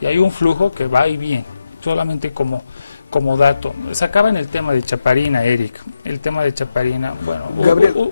y hay un flujo que va y viene, solamente como como dato. Sacaba en el tema de Chaparina, Eric, el tema de Chaparina, bueno,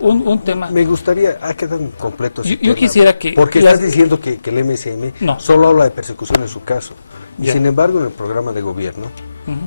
un, tema... Me gustaría, ha quedado completo. Yo, quisiera que... Porque estás diciendo que, el MSM solo habla de persecución en su caso. Sin embargo, en el programa de gobierno,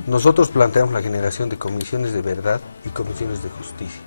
nosotros planteamos la generación de comisiones de verdad y comisiones de justicia.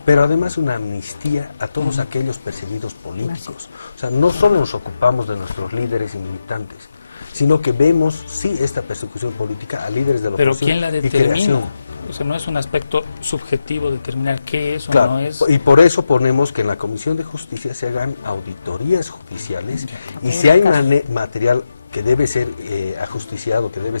Pero además una amnistía a todos aquellos perseguidos políticos. O sea, no solo nos ocupamos de nuestros líderes y militantes, sino que vemos, sí, esta persecución política a líderes de la Pero ¿quién la determina? O sea, no es un aspecto subjetivo determinar qué es o no es. Y por eso ponemos que en la Comisión de Justicia se hagan auditorías judiciales y si hay material que debe ser eh, ajusticiado, que debe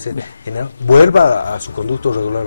ser generado, vuelva a, su conducto regular,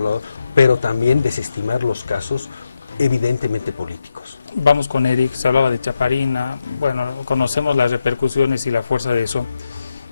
pero también desestimar los casos evidentemente políticos. Vamos con Eric, se hablaba de Chaparina, bueno, conocemos las repercusiones y la fuerza de eso.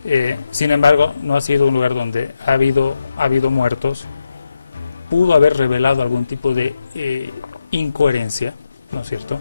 Eh, sin embargo, no ha sido un lugar donde ha habido, ha habido muertos, pudo haber revelado algún tipo de eh, incoherencia, ¿no es cierto?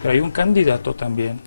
Pero hay un candidato también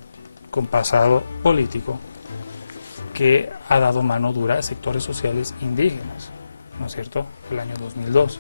con pasado político que ha dado mano dura a sectores sociales indígenas, ¿no es cierto?, el año 2002.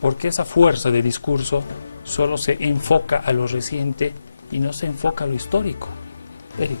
¿Por qué esa fuerza de discurso solo se enfoca a lo reciente y no se enfoca a lo histórico? Eric.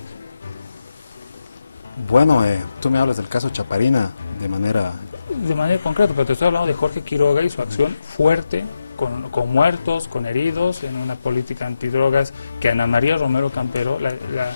Bueno, eh, tú me hablas del caso Chaparina de manera... De manera concreta, pero te estoy hablando de Jorge Quiroga y su acción fuerte con, con, muertos, con heridos, en una política antidrogas que Ana María Romero Campero la, la,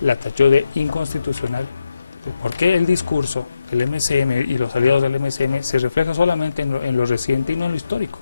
la tachó de inconstitucional ¿Por qué el discurso, el MCM y los aliados del MCM se refleja solamente en lo, reciente y no en lo histórico?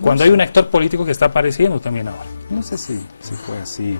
Cuando hay un actor político que está apareciendo también ahora. No sé si, si fue así.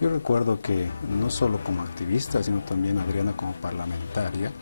Yo recuerdo que no solo como activista, sino también Adriana como parlamentaria,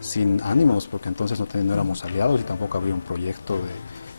sin ánimos, porque entonces no, no éramos aliados y tampoco había un proyecto de,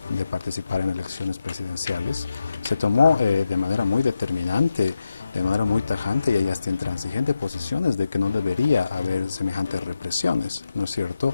de participar en elecciones presidenciales, se tomó eh, de manera muy determinante, de manera muy tajante y hasta intransigente posiciones de que no debería haber semejantes represiones, ¿no es cierto?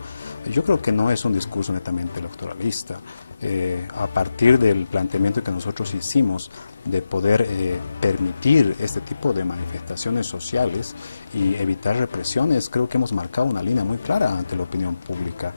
Yo creo que no es un discurso netamente electoralista. Eh, a partir del planteamiento que nosotros hicimos de poder eh, permitir este tipo de manifestaciones sociales y evitar represiones, creo que hemos marcado una línea muy clara ante la opinión pública.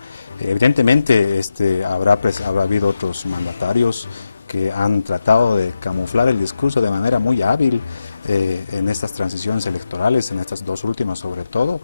Evidentemente, este, habrá, habrá habido otros mandatarios que han tratado de camuflar el discurso de manera muy hábil eh, en estas transiciones electorales, en estas dos últimas sobre todo,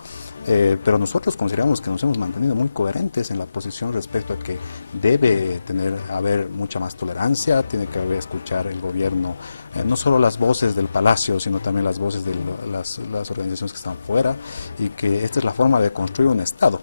eh, pero nosotros consideramos que nos hemos mantenido muy coherentes en la posición respecto a que debe tener haber mucha más tolerancia, tiene que haber escuchar el gobierno, eh, no solo las voces del palacio, sino también las voces de las, las organizaciones que están fuera, y que esta es la forma de construir un Estado,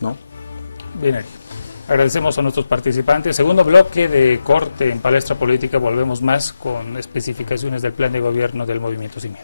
¿no? Bien, Agradecemos a nuestros participantes. Segundo bloque de corte en palestra política. Volvemos más con especificaciones del plan de gobierno del Movimiento Sin.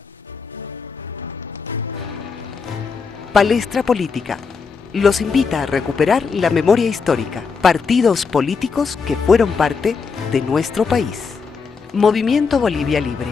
Palestra política. Los invita a recuperar la memoria histórica, partidos políticos que fueron parte de nuestro país. Movimiento Bolivia Libre.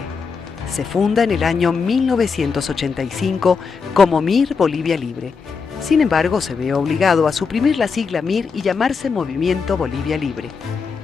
Se funda en el año 1985 como MIR Bolivia Libre sin embargo, se ve obligado a suprimir la sigla MIR y llamarse Movimiento Bolivia Libre.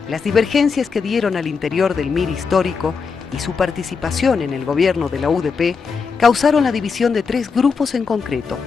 Las divergencias que dieron al interior del MIR histórico y su participación en el gobierno de la UDP causaron la división de tres grupos en concreto,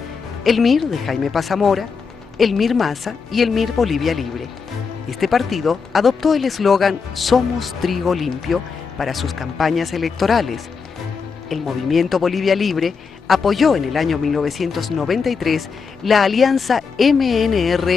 el MIR de Jaime Pazamora, el MIR Maza y el MIR Bolivia Libre. Este partido adoptó el eslogan Somos Trigo Limpio para sus campañas electorales. El movimiento Bolivia Libre apoyó en el año 1993 la alianza MNR-MRTKL,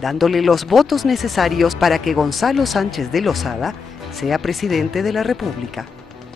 dándole los votos necesarios para que Gonzalo Sánchez de Lozada sea presidente de la República.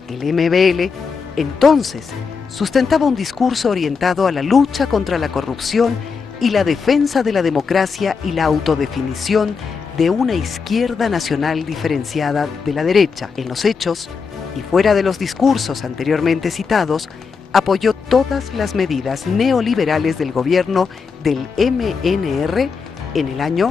El MBL, entonces, sustentaba un discurso orientado a la lucha contra la corrupción y la defensa de la democracia y la autodefinición de una izquierda nacional diferenciada de la derecha. En los hechos, y fuera de los discursos anteriormente citados, apoyó todas las medidas neoliberales del gobierno del MNR en el año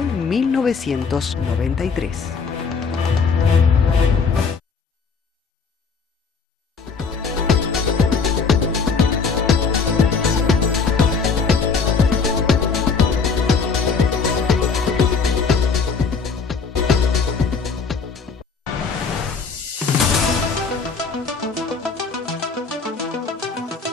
1993.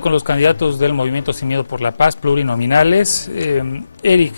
Con los candidatos del Movimiento Sin Miedo por la Paz, plurinominales. Eh, Eric,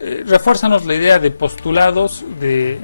eh, la idea de postulados de,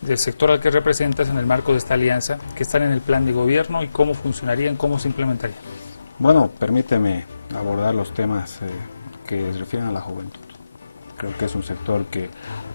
del sector al que representas en el marco de esta alianza, que están en el plan de gobierno y cómo funcionarían, cómo se implementarían. Bueno, permíteme abordar los temas eh, que se refieren a la juventud. Creo que es un sector que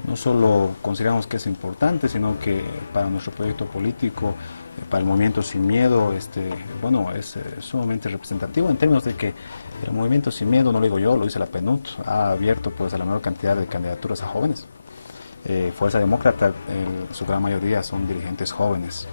no solo consideramos que es importante, sino que para nuestro proyecto político para el movimiento Sin Miedo, este, bueno, es eh, sumamente representativo en términos de que el movimiento Sin Miedo, no lo digo yo, lo dice la PNUD, ha abierto pues a la menor cantidad de candidaturas a jóvenes. eh, Fuerza Demócrata, su gran mayoría son dirigentes jóvenes.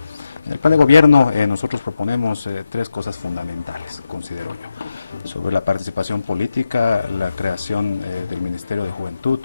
En el plan de gobierno eh, nosotros proponemos eh, tres cosas fundamentales, considero yo. Sobre la participación política, la creación del Ministerio de Juventud,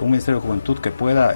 un Ministerio de Juventud que pueda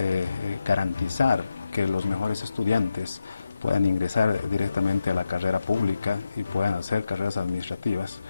garantizar que los mejores estudiantes puedan ingresar directamente a la carrera pública y puedan hacer carreras administrativas,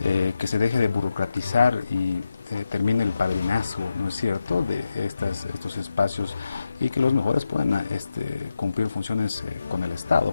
que se deje de burocratizar y eh, termine el padrinazgo, ¿no es cierto?, de estas, estos espacios y que los mejores puedan este, cumplir funciones eh, con el Estado.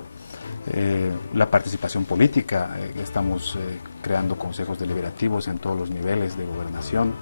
Eh, la participación política, estamos creando consejos deliberativos en todos los niveles de gobernación,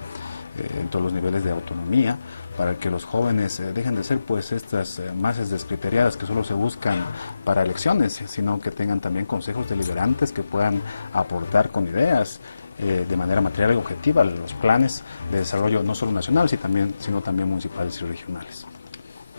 en todos los niveles de autonomía, para que los jóvenes dejen de ser pues estas masas descriteriadas que solo se buscan para elecciones, sino que tengan también consejos deliberantes que puedan aportar con ideas eh, de manera material y objetiva los planes de desarrollo no solo nacional, sino también, sino también municipales y regionales.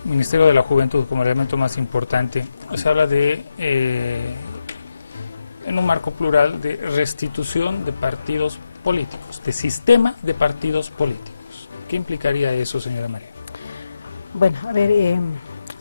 Ministerio de la Juventud como elemento más importante, se habla de, eh, en un marco plural, de restitución de partidos políticos, de sistema de partidos políticos. ¿Qué implicaría eso, señora María? Bueno, a ver, eh,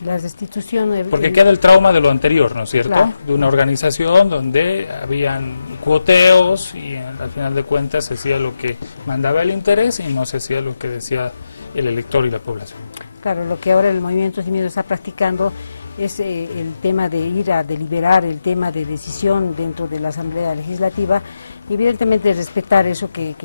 la destitución... Eh, Porque queda el trauma de lo anterior, ¿no es cierto? De una organización donde habían cuoteos y al final de cuentas se hacía lo que mandaba el interés y no se hacía lo que decía el elector y la población. Claro, lo que ahora el Movimiento Sin Miedo está practicando es eh, el tema de ir a deliberar, el tema de decisión dentro de la Asamblea Legislativa, evidentemente respetar eso que,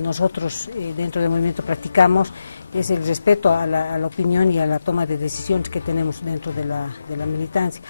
nosotros eh, dentro del movimiento practicamos, es el respeto a la, opinión y a la toma de decisiones que tenemos dentro de la, de la militancia.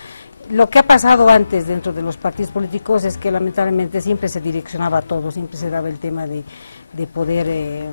Lo que ha pasado antes dentro de los partidos políticos es que lamentablemente siempre se direccionaba a todo, siempre se daba el tema de, de poder, eh,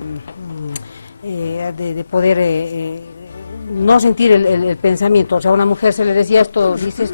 mm, de, poder no sentir el, pensamiento. O sea, a una mujer se le decía esto, dices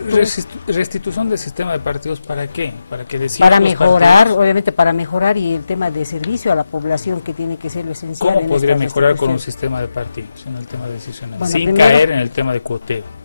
Restitución del sistema de partidos, ¿para qué? Para que Para mejorar, obviamente para mejorar y el tema de servicio a la población que tiene que ser lo esencial. ¿Cómo podría mejorar con un sistema de partidos en el tema decisional? sin caer en el tema de cuoteo.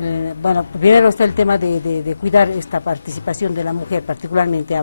Eh, bueno, primero está el tema de, cuidar esta participación de la mujer, particularmente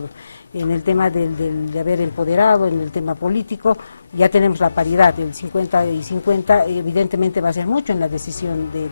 en el tema de haber empoderado, en el tema político, ya tenemos la paridad, el 50 y 50, evidentemente va a ser mucho en la decisión de,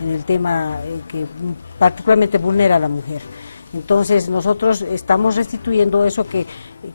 en el tema eh, que particularmente vulnera a la mujer. Entonces nosotros estamos restituyendo eso que,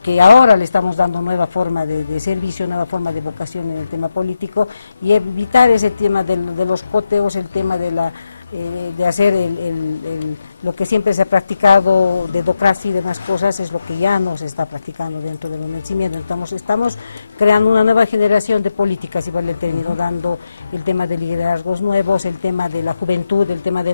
que ahora le estamos dando nueva forma de, servicio, nueva forma de vocación en el tema político y evitar ese tema de, de los coteos, el tema de la eh, de hacer el, lo que siempre se ha practicado de docracia y demás cosas es lo que ya no se está practicando dentro del conocimiento. Estamos, estamos creando una nueva generación de políticas, y vale el término, dando el tema de liderazgos nuevos, el tema de la juventud, el tema de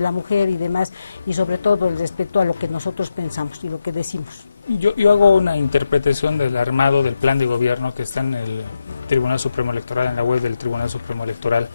la mujer y demás, y sobre todo el respeto a lo que nosotros pensamos y lo que decimos. Yo, yo hago una interpretación del armado del plan de gobierno que está en el Tribunal Supremo Electoral, en la web del Tribunal Supremo Electoral.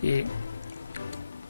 Y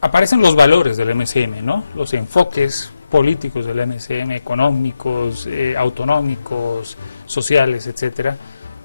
aparecen los valores del MCM, ¿no? Los enfoques políticos del MCM, económicos, eh, autonómicos, sociales, etcétera,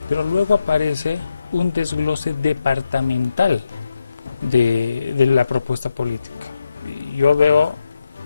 pero luego aparece un desglose departamental de, la propuesta política. yo veo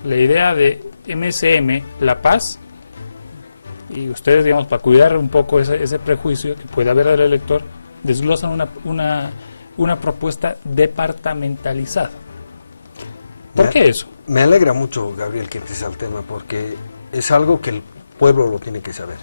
la idea de MCM, la paz, y ustedes, digamos, para cuidar un poco ese, ese prejuicio que puede haber del elector, desglosan una, una, una propuesta departamentalizada ¿Por qué eso? Me alegra mucho, Gabriel, que empieces al tema, porque es algo que el pueblo lo tiene que saber.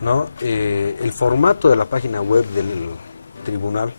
¿no? Eh, el formato de la página web del tribunal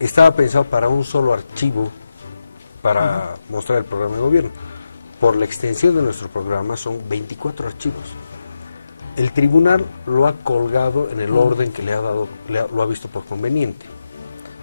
estaba pensado para un solo archivo para mostrar el programa de gobierno. Por la extensión de nuestro programa son 24 archivos. El tribunal lo ha colgado en el orden que le ha dado, lo ha visto por conveniente.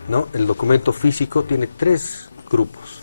¿no? El documento físico tiene tres grupos.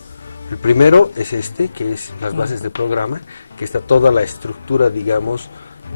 El primero es este, que es las bases de programa, que está toda la estructura, digamos,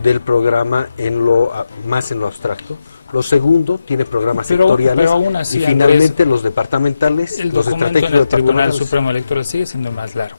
del programa en lo más en lo abstracto. Lo segundo tiene programas sectoriales y finalmente los departamentales, el los estratégicos del Tribunal Supremo Electoral sigue siendo más largo.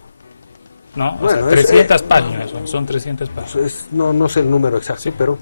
¿No? O sea, 300 eh, páginas, son, 300 páginas. no, no sé el número exacto, pero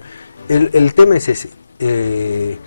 el, el tema es ese. Eh,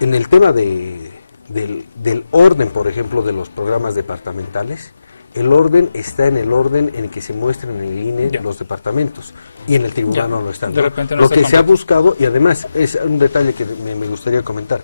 en el tema de, del, del orden, por ejemplo, de los programas departamentales, el orden está en el orden en el que se muestran en el INE los departamentos y en el tribunal no lo están. lo que se ha buscado, y además es un detalle que me, gustaría comentar,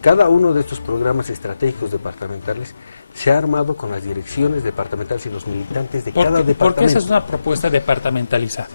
Cada uno de estos programas estratégicos departamentales se ha armado con las direcciones departamentales y los militantes de cada departamento. ¿Por qué esa es una propuesta departamentalizada?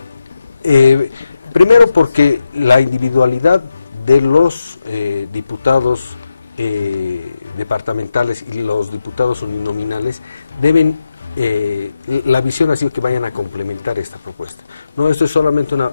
Eh, primero porque la individualidad de los eh, diputados eh, departamentales y los diputados uninominales deben la visión ha sido que vayan a complementar esta propuesta. No, esto es solamente una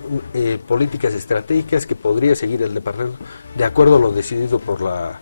políticas estratégicas que podría seguir el departamento de acuerdo a lo decidido por la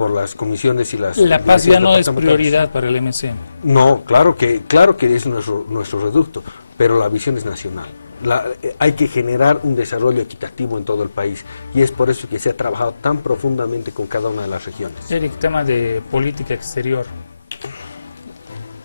por las comisiones y las... La paz ya no es prioridad para el MCM. No, claro que, claro que es nuestro, nuestro reducto, pero la visión es nacional. Eh, hay que generar un desarrollo equitativo en todo el país y es por eso que se ha trabajado tan profundamente con cada una de las regiones. Eric, tema de política exterior.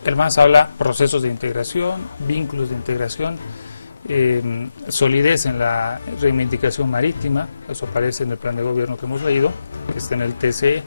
El MAS habla procesos de integración, vínculos de integración, eh, solidez en la reivindicación marítima, eso aparece en el plan de gobierno que hemos leído, que está en el TCE,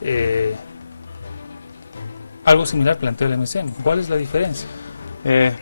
eh, algo similar plantea el MSM. ¿Cuál es la diferencia? Eh,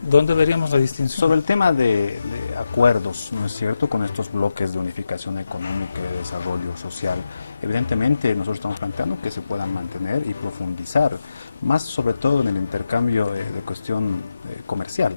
¿Dónde veríamos la distinción? Sobre el tema de, acuerdos, ¿no es cierto?, con estos bloques de unificación económica y de desarrollo social, evidentemente nosotros estamos planteando que se puedan mantener y profundizar, más sobre todo en el intercambio eh, de cuestión comercial,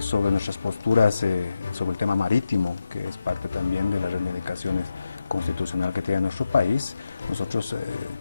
sobre nuestras posturas sobre el tema marítimo, que es parte también de las reivindicaciones constitucional que tiene nuestro país, nosotros eh,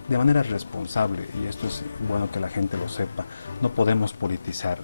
de manera responsable, y esto es bueno que la gente lo sepa, no podemos politizar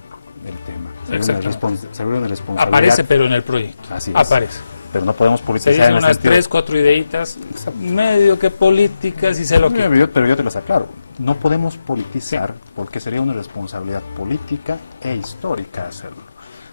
el tema. Una responsabilidad. Aparece, pero en el proyecto. Así es. Aparece. Pero no podemos politizar. Se unas tres, cuatro ideitas, medio que políticas y se lo que. Pero yo te las aclaro. No podemos politizar porque sería una responsabilidad política e histórica hacerlo.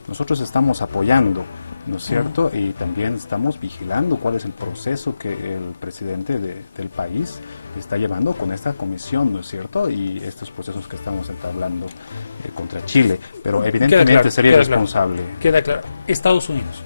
Nosotros estamos apoyando ¿no es cierto? Y también estamos vigilando cuál es el proceso que el presidente del país está llevando con esta comisión, ¿no es cierto? Y estos procesos que estamos entablando eh, contra Chile. Pero evidentemente sería responsable. Queda claro. Estados Unidos.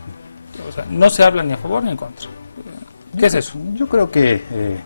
O sea, no se habla ni a favor ni en contra. ¿Qué es eso? Yo creo que eh,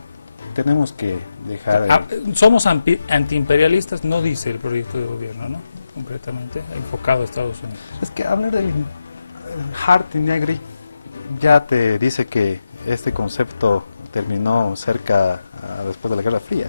tenemos que dejar... Ah, somos antiimperialistas, no dice el proyecto de gobierno, ¿no? Concretamente, enfocado a Estados Unidos. Es que hablar del Hart y Negri ya te dice que este concepto terminó cerca ah, después de la Guerra Fría.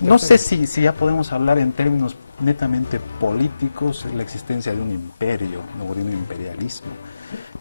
no sé si, si ya podemos hablar en términos netamente políticos la existencia de un imperio o de un imperialismo.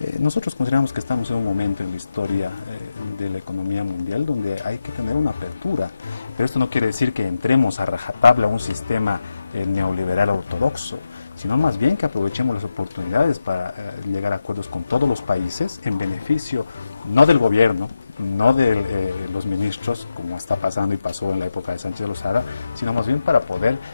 Eh, nosotros consideramos que estamos en un momento en la historia eh, de la economía mundial donde hay que tener una apertura, pero esto no quiere decir que entremos a rajatabla a un sistema eh, neoliberal ortodoxo sino más bien que aprovechemos las oportunidades para llegar a acuerdos con todos los países en beneficio no del gobierno, no de eh, los ministros, como está pasando y pasó en la época de Sánchez Lozada, sino más bien para poder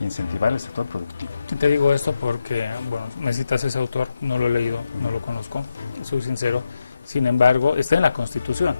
incentivar el sector productivo. Te digo esto porque, bueno, necesitas ese autor, no lo he leído, no lo conozco, soy sincero sin embargo, está en la Constitución,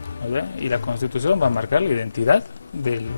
y la Constitución va a marcar la identidad del,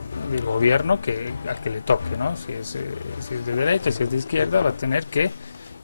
gobierno que, al que le toque, ¿no? Si es, eh, si es de derecha, si es de izquierda, va a tener que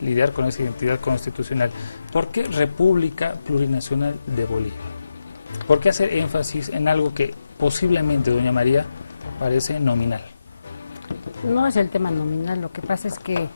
lidiar con esa identidad constitucional. ¿Por qué República Plurinacional de Bolivia? ¿Por qué hacer énfasis en algo que posiblemente, doña María, parece nominal? No es el tema nominal, lo que pasa es que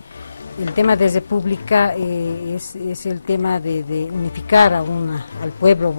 el tema de república eh, es, el tema de, unificar a una, al pueblo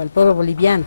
al, pueblo boliviano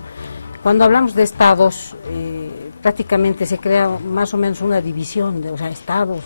cuando hablamos de estados eh, prácticamente se crea más o menos una división de o sea estados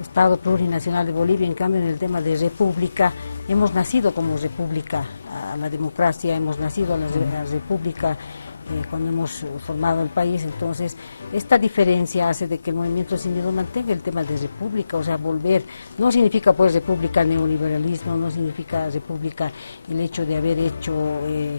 estado plurinacional de Bolivia en cambio en el tema de república hemos nacido como república a la democracia hemos nacido a la república eh, cuando hemos formado el país. Entonces, esta diferencia hace de que el movimiento sindical mantenga el tema de república, o sea, volver. No significa, pues, república neoliberalismo, no significa república el hecho de haber hecho. Eh,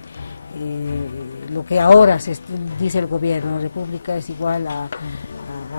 eh, lo que ahora se dice el gobierno, república es igual a,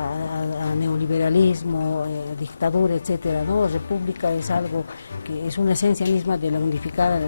a, neoliberalismo, eh, dictadura, etcétera, ¿no? República es algo que es una esencia misma de la unificada, eh,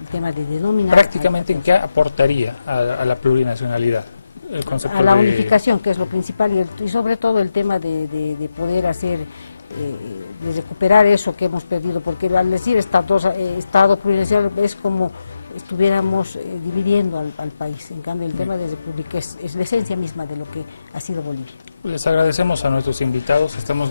el tema de denominar. Prácticamente, ¿en qué aportaría a, la plurinacionalidad? El concepto a la unificación, que es lo principal, y, sobre todo el tema de, poder hacer eh, de recuperar eso que hemos perdido, porque al decir Estado, Estado plurinacional es como estuviéramos eh, dividiendo al, país. En cambio, el tema de República es, la esencia misma de lo que ha sido Bolivia. Les agradecemos a nuestros invitados. Estamos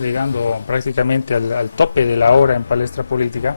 llegando prácticamente al, tope de la hora en Palestra Política.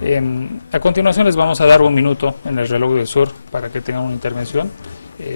Em, a continuación les vamos a dar un minuto en el reloj del sur para que tengan una intervención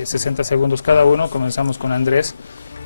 60 eh, segundos cada uno. Comenzamos con Andrés.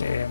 Eh,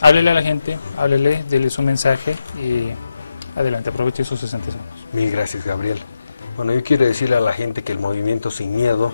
háblele a la gente, háblele, dele su mensaje y adelante, aproveche esos 60 segundos. Mil gracias, Gabriel. Bueno, yo quiero decirle a la gente que el movimiento Sin Miedo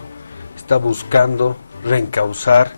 está buscando reencauzar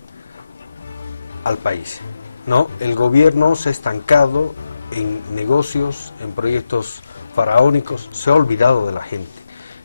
al país. ¿no? El gobierno se ha estancado en negocios, en proyectos faraónicos, se ha olvidado de la gente,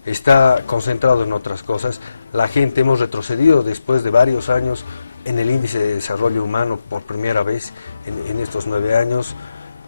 está concentrado en otras cosas. La gente hemos retrocedido después de varios años en el índice de desarrollo humano por primera vez en, estos nueve años.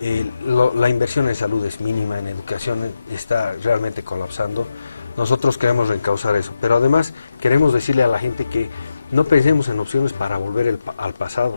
Eh, la inversión en salud es mínima, en educación está realmente colapsando. Nosotros queremos reencauzar eso, pero además queremos decirle a la gente que no pensemos en opciones para volver al pasado.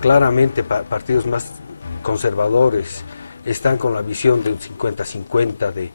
Claramente partidos más conservadores están con la visión de un 50-50, de,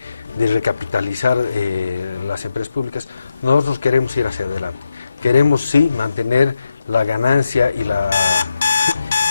recapitalizar eh, las empresas públicas. Nosotros queremos ir hacia adelante. Queremos sí mantener la ganancia y la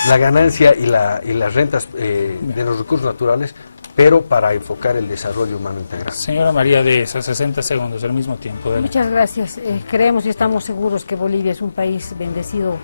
la ganancia y, la, y las rentas eh, de los recursos naturales, pero para enfocar el desarrollo humano integral. Señora María de esos 60 segundos al mismo tiempo. Muchas gracias. Eh, creemos y estamos seguros que Bolivia es un país bendecido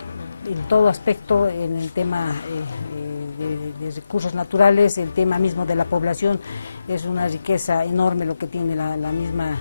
en todo aspecto, en el tema eh, de, recursos naturales, el tema mismo de la población, es una riqueza enorme lo que tiene la, misma,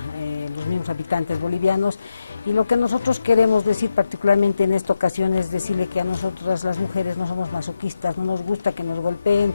los mismos habitantes bolivianos. Y lo que nosotros queremos decir particularmente en esta ocasión es decirle que a nosotras las mujeres no somos masoquistas, no nos gusta que nos golpeen,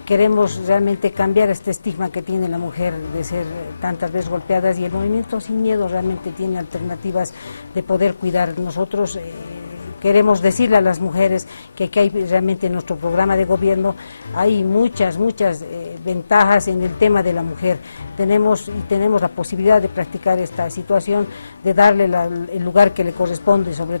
queremos realmente cambiar este estigma que tiene la mujer de ser tantas veces golpeadas y el movimiento sin miedo realmente tiene alternativas de poder cuidar nosotros. Eh, queremos decirle a las mujeres que, hay realmente en nuestro programa de gobierno hay muchas, muchas eh, ventajas en el tema de la mujer. Tenemos y tenemos la posibilidad de practicar esta situación, de darle el lugar que le corresponde, sobre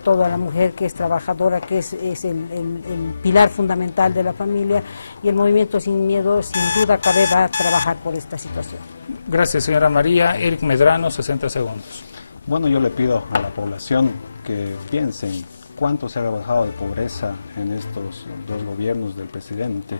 todo a la mujer que es trabajadora, que es, el, pilar fundamental de la familia y el movimiento sin miedo, sin duda cabe, va a trabajar por esta situación. Gracias, señora María. Eric Medrano, 60 segundos. Bueno, yo le pido a la población que piensen cuánto se ha bajado de pobreza en estos dos gobiernos del presidente,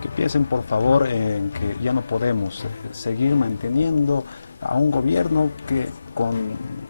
que piensen por favor en que ya no podemos eh, seguir manteniendo a un gobierno que con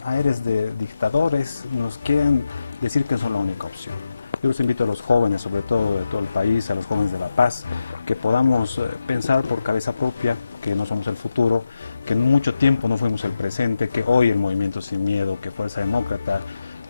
aires de dictadores nos quieren decir que son la única opción. Yo los invito a los jóvenes, sobre todo de todo el país, a los jóvenes de La Paz, que podamos eh, pensar por cabeza propia que no somos el futuro, que en mucho tiempo no fuimos el presente, que hoy el Movimiento Sin Miedo, que Fuerza Demócrata,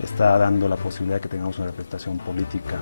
está dando la posibilidad de que tengamos una representación política.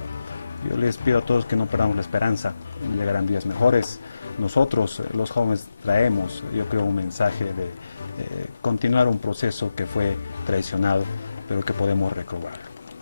Yo les pido a todos que no perdamos la esperanza, llegarán días mejores. Nosotros, los jóvenes, traemos, yo creo, un mensaje de eh, continuar un proceso que fue traicionado, pero que podemos recobrar.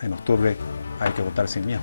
En octubre hay que votar sin miedo.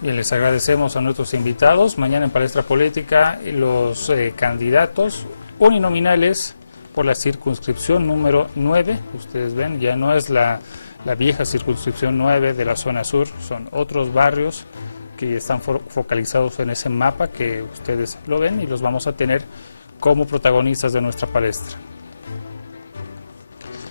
Bien, les agradecemos a nuestros invitados. Mañana en Palestra Política, los eh, candidatos uninominales por la circunscripción número 9. Ustedes ven, ya no es la la vieja circunscripción 9 de la zona sur, son otros barrios que están focalizados en ese mapa que ustedes lo ven y los vamos a tener como protagonistas de nuestra palestra.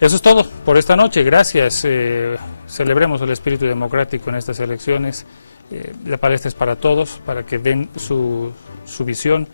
Eso es todo por esta noche. Gracias. Eh, celebremos el espíritu democrático en estas elecciones. Eh, la palestra es para todos, para que den su, su visión,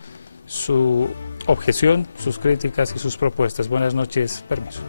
su objeción, sus críticas y sus propuestas. Buenas noches. Permiso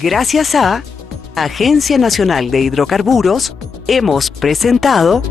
gracias a Agencia Nacional de Hidrocarburos, hemos presentado